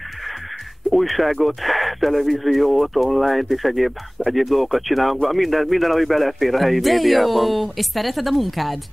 újságot, televíziót, online és egyéb, egyéb dolgokat csinálunk. Minden, minden, ami belefér a helyi De médiában. jó! És szereted a munkád?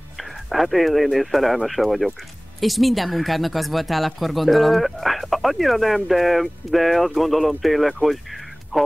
Hát én, én, én szerelmese vagyok. És minden munkádnak az voltál akkor, gondolom. Ö, annyira nem, de, de azt gondolom tényleg, hogy ha,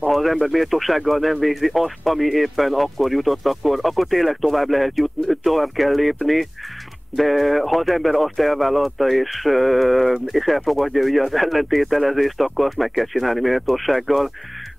ha az ember méltósággal nem végzi azt, ami éppen akkor jutott, akkor, akkor tényleg tovább lehet jut, tovább kell lépni, de ha az ember azt elvállalta és, és elfogadja ugye az ellentételezést, akkor azt meg kell csinálni méltósággal.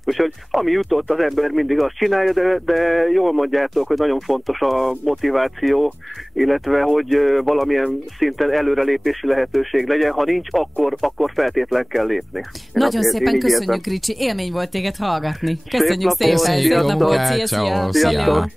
Úgyhogy ami jutott, az ember mindig azt csinálja, de, de jól mondjátok, hogy nagyon fontos a motiváció, illetve hogy valamilyen szinten előrelépési lehetőség legyen. Ha nincs, akkor, akkor feltétlen kell lépni. Én Nagyon azt- szépen köszönjük, Ricsi. Élmény volt téged hallgatni. Köszönjük napot, szépen. Szép napot. munkát, Szia, ciao, szia. szia. Szia.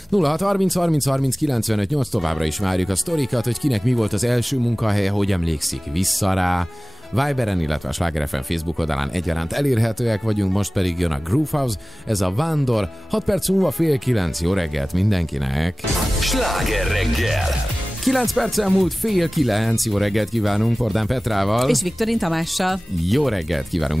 06 30 30 30 95 8 továbbra is várjuk a sztorikat, hogy kinek mi volt az első munkahelye, hogy emlékszik vissza rá. Viberen, illetve a Sláger FM Facebook oldalán egyaránt elérhetőek vagyunk, most pedig jön a Groove House, ez a Vándor, 6 perc múlva fél 9, jó reggelt mindenkinek! Sláger reggel! 9 perccel múlt fél 9, jó reggelt kívánunk Pordán Petrával. És Viktorin Tamással. Jó reggelt kívánunk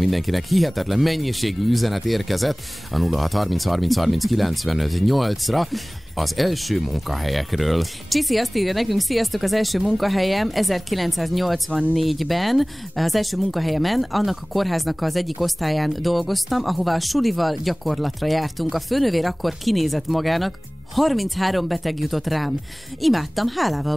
mindenkinek. Hihetetlen mennyiségű üzenet érkezett a 06 30 30 30 95 8-ra az első munkahelyekről. Csiszi azt írja nekünk, sziasztok, az első munkahelyem 1984-ben, az első munkahelyemen, annak a kórháznak az egyik osztályán dolgoztam, ahová a sulival gyakorlatra jártunk. A főnövér akkor kinézett magának, 33 beteg jutott rám. Imádtam, hálával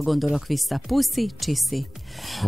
gondolok vissza. Puszi, csiszi.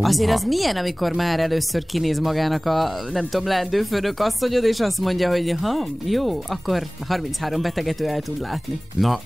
Azért az milyen, amikor már először kinéz magának a, nem tudom, leendő főnök asszonyod, és azt mondja, hogy ha, jó, akkor 33 beteget ő el tud látni. Na,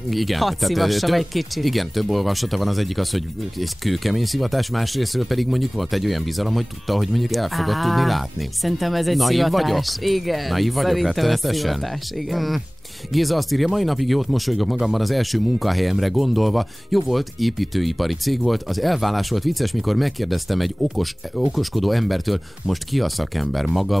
igen. Hadd szívassam egy kicsit. Igen, több olvasata van az egyik az, hogy ez kőkemény szivatás, másrésztről pedig mondjuk volt egy olyan bizalom, hogy tudta, hogy mondjuk el fogod Á, tudni látni. Szerintem ez egy Naív szivatás. vagyok? Igen. Naív vagyok rettenetesen? szivatás, igen. Géza azt írja, mai napig jót mosolygok magamban az első munkahelyemre gondolva. Jó volt, építőipari cég volt, az elvállás volt vicces, mikor megkérdeztem egy okos, okoskodó embertől, most ki a szakember, maga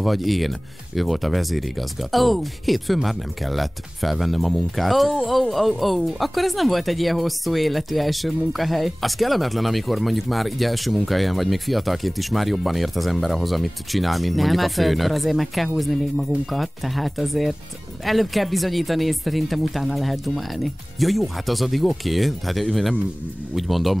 vagy én? Ő volt a vezérigazgató. Ó. Hétfőn már nem kellett felvennem a munkát. Ó, ó, ó, ó, akkor ez nem volt egy ilyen hosszú életű első munkahely. Az kellemetlen, amikor mondjuk már így első munkahelyen vagy még fiatalként is már jobban ért az ember ahhoz, amit csinál, mint Nem, mondjuk a hát főnök. akkor azért meg kell húzni még magunkat, tehát azért előbb kell bizonyítani, és szerintem utána lehet dumálni. Ja jó, hát az addig oké. Okay. Tehát én nem úgy mondom,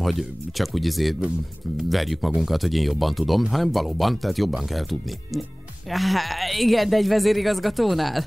hogy csak úgy izé verjük magunkat, hogy én jobban tudom, hanem valóban, tehát jobban kell tudni. Há, igen, de egy vezérigazgatónál.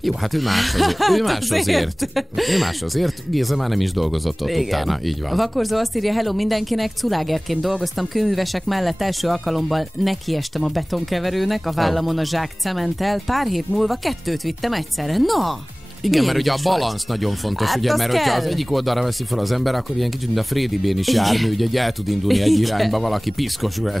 Jó, hát ő más azért. Ő más azért. azért. Ő más azért. Géza már nem is dolgozott ott utána. Így A van. Vakorzó azt írja, hello mindenkinek, culágerként dolgoztam kőművesek mellett, első alkalommal nekiestem a betonkeverőnek, a vállamon a zsák cementtel, pár hét múlva kettőt vittem egyszerre. Na! Igen, milyen mert ugye a ügyes vagy. balansz nagyon fontos, Hát ugye, mert hogyha kell. az egyik oldalra veszi fel az ember, akkor ilyen kicsit, mint a Frédi Bén is jár, ugye egy el tud indulni egy Igen. irányba, valaki piszkosul el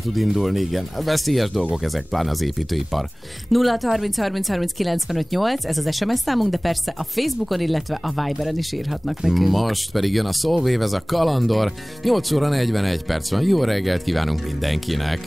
tud indulni, igen. Veszélyes dolgok ezek, pláne az építőipar. 0 30 30 30 95 8, ez az SMS számunk, de persze a Facebookon, illetve a Viberen is írhatnak nekünk. Most pedig jön a Soulwave, ez a kalandor. 8 óra 41 perc van. Jó reggelt kívánunk mindenkinek.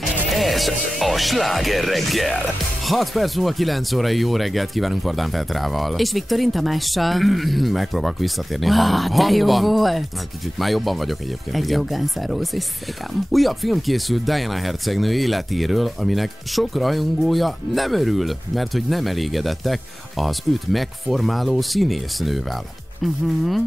Ez a sláger reggel! 6 perc múlva 9 órai jó reggelt kívánunk Pordán Petrával. És Viktorin Tamással. Megpróbálok visszatérni Ah, hang, jó volt. Hát Kicsit már jobban vagyok egyébként. Egy igen. jó Guns N'. Újabb film készült Diana hercegnő életéről, aminek sok rajongója nem örül, mert hogy nem elégedettek az őt megformáló színésznővel. Uh-huh.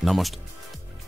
Na most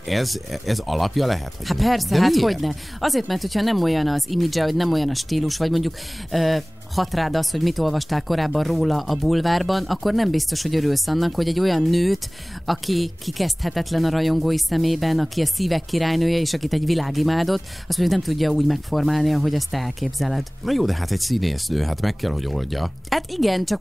ez, ez alapja lehet? Hogy Hát persze, hát hogy ne. Azért, mert hogyha nem olyan az image hogy nem olyan a stílus, vagy mondjuk ö, hat rád az, hogy mit olvastál korábban róla a bulvárban, akkor nem biztos, hogy örülsz annak, hogy egy olyan nőt, aki kikezdhetetlen a rajongói szemében, aki a szívek királynője, és akit egy világ imádott, azt mondjuk nem tudja úgy megformálni, ahogy ezt elképzeled. Na jó, de hát egy színésznő, hát meg kell, hogy oldja. Hát igen, csak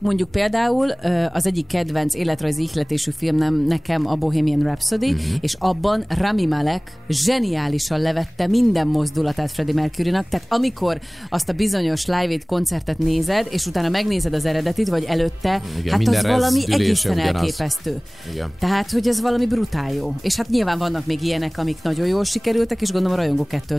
mondjuk például az egyik kedvenc életrajzi ihletésű filmem nekem a Bohemian Rhapsody, uh-huh. és abban Rami Malek zseniálisan levette minden mozdulatát Freddie Mercurynak, tehát amikor azt a bizonyos Live koncertet nézed, és utána megnézed az eredetit, vagy előtte, Igen, hát az valami egészen ugyanaz. elképesztő. Igen. Tehát, hogy ez valami brutál jó. És hát nyilván vannak még ilyenek, amik nagyon jól sikerültek, és gondolom a rajongók ettől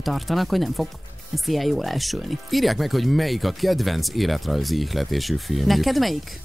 tartanak, hogy nem fog ez ilyen jól elsülni. Írják meg, hogy melyik a kedvenc életrajzi ihletésű filmjük. Neked melyik?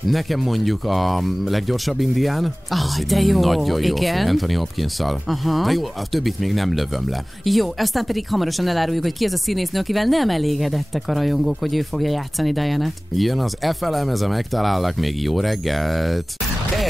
Nekem mondjuk a leggyorsabb indián. Ah, de jó, Nagyon jó igen. film, Anthony Hopkins-szal. Aha. Na jó, a többit még nem lövöm le. Jó, aztán pedig hamarosan eláruljuk, hogy ki az a színésznő, akivel nem elégedettek a rajongók, hogy ő fogja játszani Diana-t. Jön az FLM, ez a megtalállak, még jó reggelt.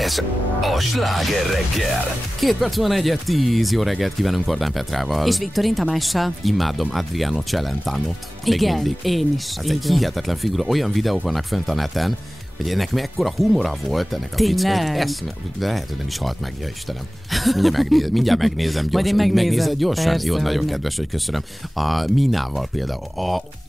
Ez a sláger reggel! Két perc van egyet, tíz. Jó reggelt kívánunk Pordán Petrával. És Viktorin Tamással. Imádom Adriano Celentánot. Igen, mindig. én is. Hát így egy van. hihetetlen figura. Olyan videók vannak fönt a neten, hogy ennek mekkora humora volt ennek a Tényleg? fickónak. Eszme, de lehet, hogy nem is halt meg, ja Istenem. Mindjárt, megnéz, mindjárt megnézem gyorsan. Majd én megnézem. Megnézed gyorsan? Persze, Jó, hogy nagyon nem. kedves, hogy köszönöm. A Minával például, a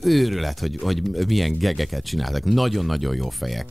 őrület, hogy, hogy milyen gegeket csináltak. Nagyon-nagyon jó fejek.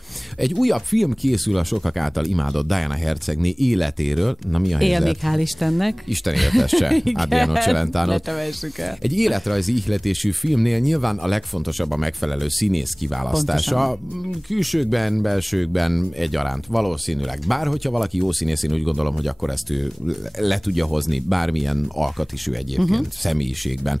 Egy újabb film készül a sokak által imádott Diana Hercegné életéről. Na mi a Él helyzet? még, hál' Istennek. Isten éltesse, Adriano tevessük el. Egy életrajzi ihletésű filmnél nyilván a legfontosabb a megfelelő színész kiválasztása. Külsőkben, belsőkben egyaránt valószínűleg. Bár hogyha valaki jó színész, én úgy gondolom, hogy akkor ezt ő le tudja hozni bármilyen alkat is ő egyébként uh-huh. személyiségben.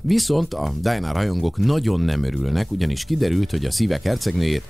Viszont a Diana rajongók nagyon nem örülnek, ugyanis kiderült, hogy a szívek hercegnőjét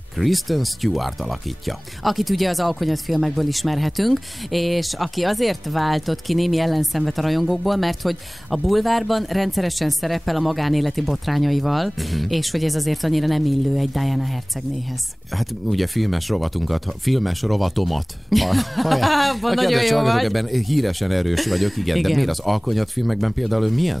Kristen Stewart alakítja. Akit ugye az Alkonyat filmekből ismerhetünk, és aki azért váltott ki némi ellenszenvet a rajongókból, mert hogy a bulvárban rendszeresen szerepel a magánéleti botrányaival, uh-huh. és hogy ez azért annyira nem illő egy Diana hercegnéhez. Hát ugye filmes rovatunkat, filmes rovatomat. Ha, Abban a nagyon jó vagy. Ebben híresen erős vagyok, igen, igen. de miért az alkonyat filmekben például ő milyen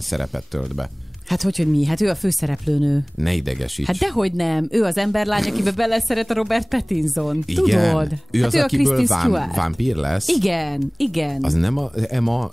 szerepet tölt be? Hát hogy, hogy mi? Hát ő a főszereplőnő. Ne idegesíts. Hát dehogy nem. Ő az emberlány, akibe beleszeret a Robert Pattinson. igen. Tudod? Ő hát az, ő a akiből vám, vámpír lesz. Igen, igen. Az nem a Emma...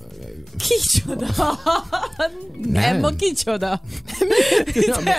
Kicsoda? Nem. Emma kicsoda?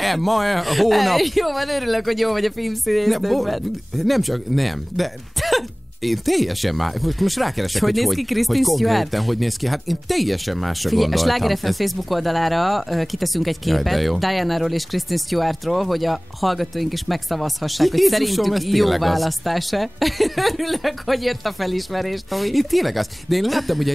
Emma, eh, hónap. Jó, van, örülök, hogy jó vagy a Nem, filmszínésznőben. bo- nem csak, nem, de én teljesen más, most, rákeresek, Hogy hogy, néz ki hogy, Kristen hogy konkrétan, hogy néz ki. Hát én teljesen másra Figyelj, a gondoltam. Sláger FM Ez- Facebook oldalára kiteszünk egy képet. Diana-ról és Kristen Stewartról, hogy a hallgatóink is megszavazhassák, hogy Jézusom, szerintük ez jó választása. Örülök, hogy jött a felismerés, Tomi. Itt tényleg az. De én láttam, ugye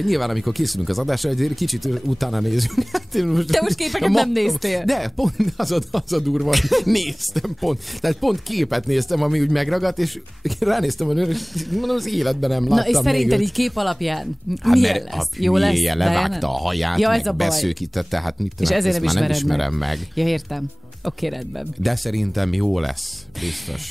nyilván, amikor készülünk az adásra, hogy kicsit utána nézünk. Hát most, Te most képeket nem néztél? De, pont az a, az a durva, hogy néztem pont. Tehát pont képet néztem, ami úgy megragadt, és ránéztem a nőre, és mondom, az életben nem láttam Na és szerinted így kép alapján Hát, milyen lesz? A Jó lesz? levágta a haját, Ja, meg ez a baj. beszőkítette, hát mit És ezért ezt nem már nem ismered ismerem meg. Ja, értem. Oké, rendben. De szerintem jó lesz, biztos.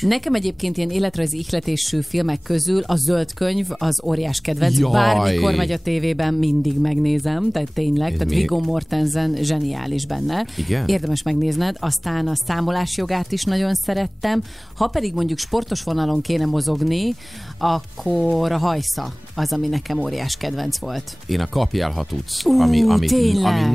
Nekem egyébként ilyen életrajzi ihletésű filmek közül a Zöld Könyv az óriás kedvenc. Jaj. Bármikor megy a tévében, mindig megnézem, tehát tényleg, Ez tehát még- Viggo Mortensen zseniális benne. Igen? Érdemes megnézned. Aztán a számolás jogát is nagyon szerettem. Ha pedig mondjuk sportos vonalon kéne mozogni, akkor a hajsza az, ami nekem óriás kedvenc volt. Én a kapjál, ha tudsz, Ú, ami, ami, tényleg. ami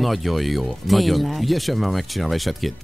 nagyon jó. Tényleg. Nagyon ügyesen van megcsinálva, és hát két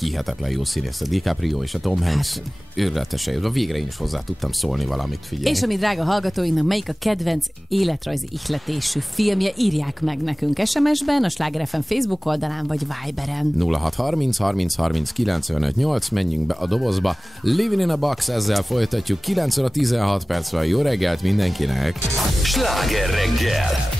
hihetetlen jó színész, a DiCaprio és a Tom Hanks. Hát, őrületesen jó. A végre én is hozzá tudtam szólni valamit, figyelj. És ami drága hallgatóinknak, melyik a kedvenc életrajzi ihletésű filmje, írják meg nekünk SMS-ben, a Sláger FM Facebook oldalán vagy Viberen. 0630 30 30 95 8, menjünk be a dobozba. Living in a Box, ezzel folytatjuk. 9 óra 16 perc van, jó reggelt mindenkinek. Sláger reggel!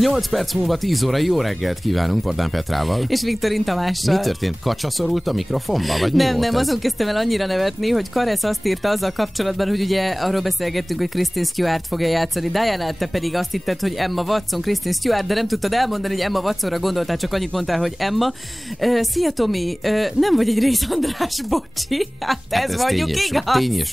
8 perc múlva 10 óra, jó reggelt kívánunk Pordán Petrával. És Viktorin Tamással. Mi történt? Kacsa szorult a mikrofonba? Vagy Nem, nem, ez? azon kezdtem el annyira nevetni, hogy Karesz azt írta azzal kapcsolatban, hogy ugye arról beszélgettünk, hogy Kristen Stewart fogja játszani. Diana, te pedig azt hitted, hogy Emma Watson, Kristen Stewart, de nem tudtad elmondani, hogy Emma Watsonra gondoltál, csak annyit mondtál, hogy Emma. Uh, szia Tomi, uh, nem vagy egy Rész András, bocsi. Hát ez, Hát ez ez mondjuk tény és, igaz. tény és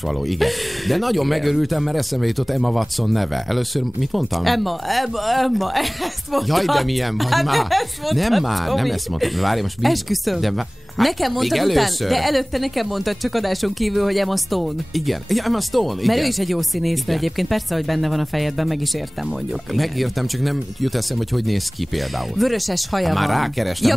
való, igen. De nagyon megörültem, mert eszembe jutott Emma Watson neve. Először mit mondtam? Emma, Emma, Emma, ezt mondtad. Jaj, de milyen vagy Hát már. mondtad, Nem már, Tomi. nem ezt mondtam. Várj, most mi? Esküszöm. De, vá- hát, Nekem mondtad után, először. de előtte nekem mondtad csak adáson kívül, hogy Emma Stone. Igen, ja, Emma Stone, igen. Mert ő is egy jó színésznő Igen. egyébként, persze, hogy benne van a fejedben, meg is értem mondjuk. Igen. Megértem, csak nem jut eszem, hogy hogy néz ki például. Vöröses haja Hát már van. rákerestem, ja,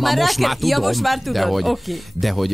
már már most már tudom. Ja, most már tudod, De hogy, oké. de hogy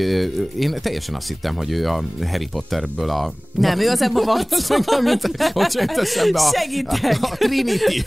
én teljesen azt hittem, hogy ő a Harry Potterből a... Nem, ő az Emma Watson. Nem, hogy eszembe a, Segítek. a, a Trinity.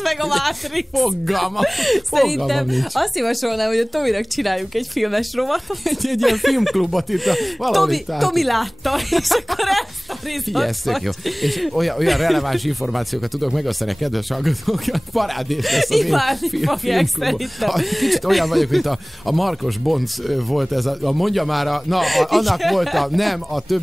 Az meg a Matrix. Fogalma. Szerintem nincs. azt javasolnám, hogy a Tominak csináljuk egy filmes rovatot. Egy, egy ilyen filmklubot itt a, Tomi, Tomi látta, és akkor ezt a részt jó. És olyan, olyan releváns információkat tudok megosztani a kedves hallgatókkal. Parádés lesz az én Imádni film- fogják szerintem. Kicsit olyan vagyok, mint a, a Markos Bonc volt ez a, a mondja már a, na, a, annak volt a, nem, a több,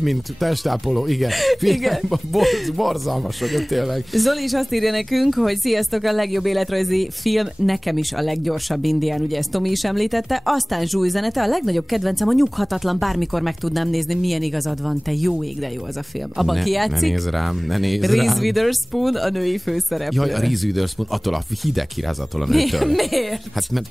mint testápoló, igen. Igen. Borz, borzalmas vagyok tényleg. Zoli is azt írja nekünk, hogy sziasztok, a legjobb életrajzi film, nekem is a leggyorsabb indián, ugye ezt Tomi is említette. Aztán Zsúly zenete, a legnagyobb kedvencem a nyughatatlan, bármikor meg tudnám nézni, milyen igazad van, te jó ég, de jó az a film. Abban ne, ki ne nézz rám, ne nézz Reese rám. Witherspoon, a női főszereplő. Jaj, a Reese Witherspoon attól a hideg kirázattól a nőtől. Miért? Hát mert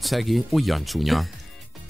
szegény olyan csúnya.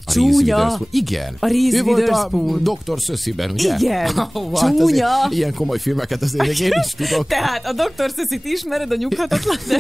A Csúnya. Igen. A Reese ő volt a. Dr. Szösziben, ugye? Igen. Ahova, hát azért Csúnya. Ilyen komoly filmeket azért én is tudok. Tehát a doktor Szöszit ismered, a nyughatatlan, de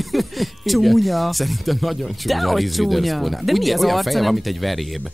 csúnya. Szerintem nagyon csúnya Dehogy Reese csúnya. De mi az olyan arca, feje nem? mint egy veréb.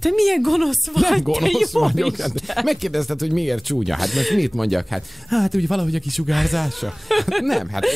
Te milyen gonosz vagy, Nem gonosz te vagyok. Hát megkérdezted, hogy miért csúnya. Hát most mit mondjak? Hát, hát úgy valahogy a kisugárzása. Hát nem, hát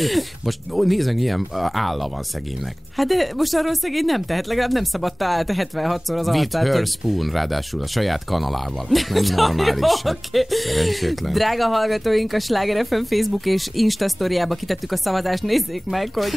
most nézd meg, milyen álla van szegénynek. Hát de most arról szegény nem tehet, legalább nem szabadta át 76-szor az With her hogy- spoon, ráadásul a saját kanalával. Nem normális. Jó, Hát, oké. szerencsétlen. Drága hallgatóink, a Sláger FM Facebook és Insta sztoriába kitettük a szavazást, nézzék meg, hogy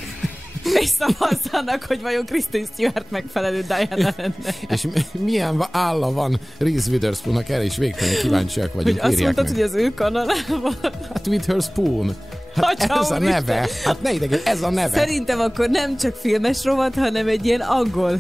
és szavazzanak, hogy vajon Kristen Stewart megfelelő Diana lenne. És mi- milyen álla van Reese Witherspoonnak, erre is végtelen kíváncsiak Hogy vagyunk. azt írják mondtad, meg. hogy az ő kanalában. Hát with her spoon. Hát Atya ez a neve. Hát ne idegen, ez a neve. Szerintem akkor nem csak filmes rovat, hanem egy ilyen angol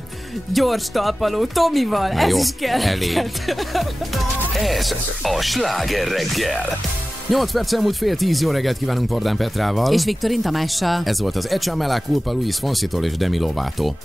gyors talpaló Tomival. Na Ez jó, is kell. elég. Ez a sláger reggel. 8 perc elmúlt fél 10 jó reggelt kívánunk Pordán Petrával. És Viktorin Tamással. Ez volt az Echa Melá Kulpa Luis Fonszitól és Demi Lovától.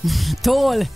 Tól.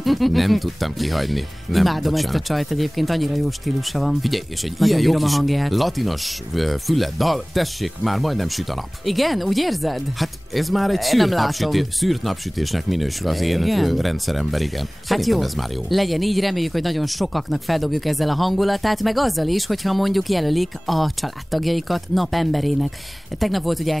Nem tudtam kihagyni. Nem, Imádom bocsánat. ezt a csajt egyébként, annyira jó stílusa van. Figyelj, és egy Nagyon ilyen jó kis latinos füled dal, tessék, már majdnem süt a nap. Igen, úgy érzed? Hát ez már egy szűrt, napsüté, szűrt napsütésnek minősül az én Igen? rendszeremben, igen. Szerintem ez már jó. Legyen így, reméljük, hogy nagyon sokaknak feldobjuk ezzel a hangulatát, meg azzal is, hogyha mondjuk jelölik a családtagjaikat napemberének. Tegnap volt ugye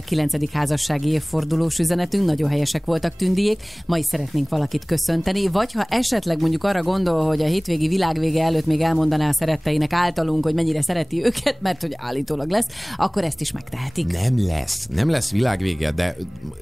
9. házassági évfordulós üzenetünk, nagyon helyesek voltak tündiék, ma is szeretnénk valakit köszönteni, vagy ha esetleg mondjuk arra gondol, hogy a hétvégi világvége előtt még elmondaná a szeretteinek általunk, hogy mennyire szereti őket, mert hogy állítólag lesz, akkor ezt is megtehetik. Nem lesz, nem lesz világvége, de,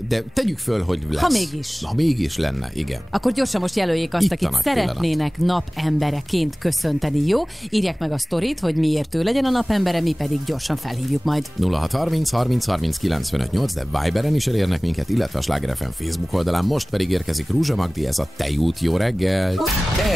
de tegyük föl, hogy lesz. Ha mégis. Ha mégis lenne, igen. Akkor gyorsan most jelöljék azt, Itt akit szeretnének napembereként köszönteni, jó? Írják meg a sztorit, hogy miért ő legyen a napembere, mi pedig gyorsan felhívjuk majd. 0630 30 30 95 8, de Viberen is elérnek minket, illetve a Sláger FM Facebook oldalán. Most pedig érkezik Rúzsa Magdi, ez a Tejút. Jó reggel!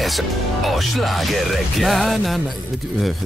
Ez a sláger reggel. Na, na, na.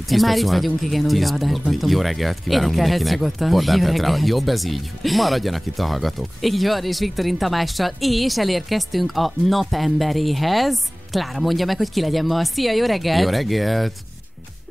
tíz Már perc itt vagyunk, igen, újra tíz- adásban. Jó reggelt kívánunk mindenkinek. Pordán Jó Petrával. reggelt. Jobb ez így. Maradjanak itt a hallgatók. Így van, és Viktorin Tamással, és elérkeztünk a napemberéhez. Klára mondja meg, hogy ki legyen ma. Szia, jó reggelt! Jó reggelt!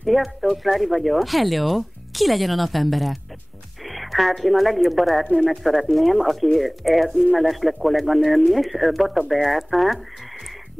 Sziasztok, Klári vagyok. Hello! Ki legyen a napembere? Hát én a legjobb barátnőmet szeretném, aki e- mellesleg kolléganőm is, Bata Beáta.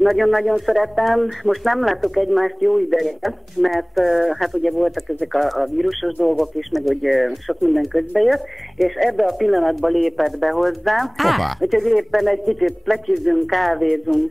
Nagyon-nagyon szeretem. Most nem látok egymást jó ideje, mert hát ugye voltak ezek a, a vírusos dolgok is, meg hogy sok minden közbejött, és ebbe a pillanatba lépett be hozzám. Hoppá. Úgyhogy éppen egy kicsit pletyizünk, kávézunk.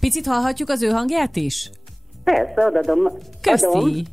Picit hallhatjuk az ő hangját is? Persze, adom. adom. Köszi!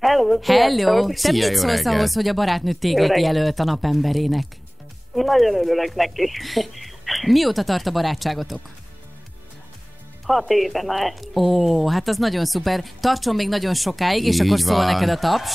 Hello, Hello! sziasztok. Te Szia, mit jó szólsz reggelt. ahhoz, hogy a barátnő Jó téged reggelt. jelölt a napemberének? Nagyon örülök neki. Mióta tart a barátságotok? Hat éve már. Ó, hát az nagyon szuper. Tartson még nagyon sokáig, és Így akkor szól van. neked a taps.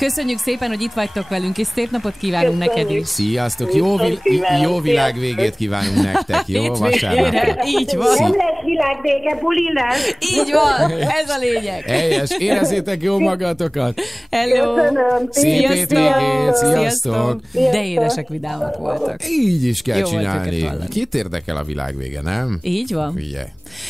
Köszönjük szépen, hogy itt vagytok velünk, és szép napot kívánunk Köszönjük. neked is. Sziasztok! Jó, vil- jó világ végét kívánunk nektek, jó vasárnap! Így van. Szia. lesz világvége, buli lesz. Így van, ez a lényeg. Helyes, érezzétek jó magatokat! Hello! Köszönöm. Szép Sziasztok! hétvégét, sziasztok! De édesek, vidámak voltak. Így is kell Jó csinálni. Kit érdekel a világ vége, nem? Így van. Figyelj.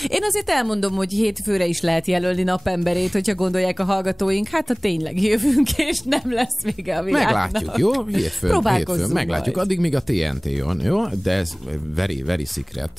Én azért elmondom, hogy hétfőre is lehet jelölni napemberét, hogyha gondolják a hallgatóink, hát ha tényleg jövünk, és nem lesz vége a világnak. Meglátjuk, jó? Hétfőn, Próbálkozzunk hétfőn meglátjuk. majd. Addig még a TNT jön, jó? De ez very, very secret.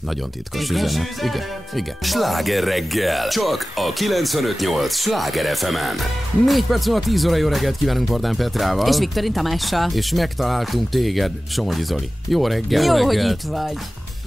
Nagyon titkos üzenet. Igen, igen. Sláger reggel. Csak a 95.8 sláger FM-en. 4 perc múlva 10 óra jó reggelt kívánunk Pordán Petrával. És Viktorin Tamással. és megtaláltunk téged, Somogyi Zoli. Jó reggel! Jó, hogy reggelt. itt vagy.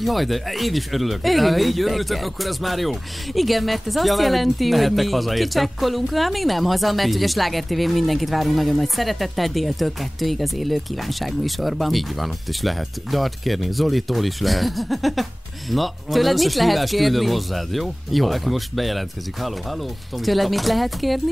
Jaj, de én is örülök. Örülünk Ha így örültök, akkor ez már jó. Igen, mert ez azt Ja, jelenti, hogy mi kicsekkolunk, na még nem haza, mert Így. ugye a Sláger TV mindenkit várunk nagyon nagy szeretettel, déltől kettőig az élő kívánságműsorban. Így van, ott is lehet dart kérni, Zolitól is lehet. Na, Tőled mit lehet kérni? küldöm hozzád, jó? Jó Aki most bejelentkezik. Halló, halló. Tomi, Tőled mit lehet kérni?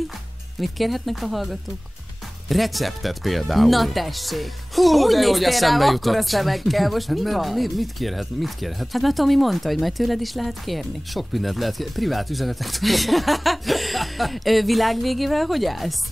Mit kérhetnek a hallgatók? Receptet például. Na tessék! Hú, Úgy de jó, hogy eszembe rám jutott. a szemekkel, most mi Mert van? mi, mit kérhet? Mit kérhet? Hát már Tomi mondta, hogy majd tőled is lehet kérni. Sok mindent lehet kérni. Privát üzenetek. Ö, világ végével hogy állsz?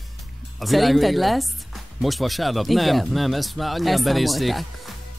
A világ Szerinted lesz? Most vasárnap? Igen. Nem, nem, ezt már annyian benézték.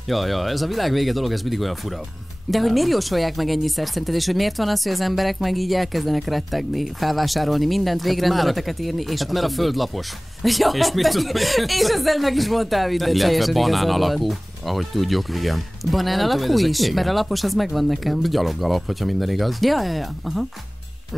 Ja, ja, ez a világ vége dolog, ez mindig olyan fura. De hogy miért jósolják meg ennyiszer szerinted, és hogy miért van az, hogy az emberek meg így elkezdenek rettegni, felvásárolni mindent, végrendeleteket írni, és Hát mert a föld lapos. Ja, és mit tudom és ezzel meg is mondtál mindent, Illetve banán igazad van. alakú, ahogy tudjuk, igen. Banán Nem alakú is? igen. Mert a lapos az megvan nekem. Gyaloggalap, hogyha minden igaz. Ja, ja, ja. Aha.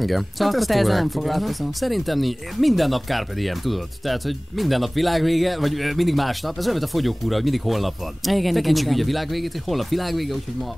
Igen. Szóval Hát akkor ezzel nem igen. foglalkozol. Szerintem nincs. Minden nap Carpe Diem, tudod? Tehát, hogy minden nap világvége, vagy mindig másnap. Ez olyan, mint a fogyókúra, hogy mindig holnap van. Igen, igen, Tekintsük igen. így a világvégét, hogy holnap világvége, úgyhogy ma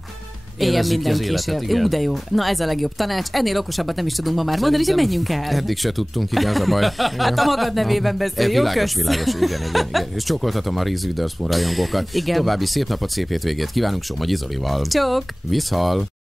Éljen az is. életet. Ú, de jó. Na ez a legjobb tanács. Ennél okosabbat nem is tudunk ma már mondani, úgyhogy Szerintem- menjünk el. Eddig se tudtunk, igen, ez a baj. Hát a magad nevében beszél, E, jó? világos, Kösz. világos, igen, igen, igen. És csokoltatom a Reese Witherspoon rajongókat. Igen. További szép napot, szép hétvégét kívánunk Somogyi Zolival. Csók! Viszhal!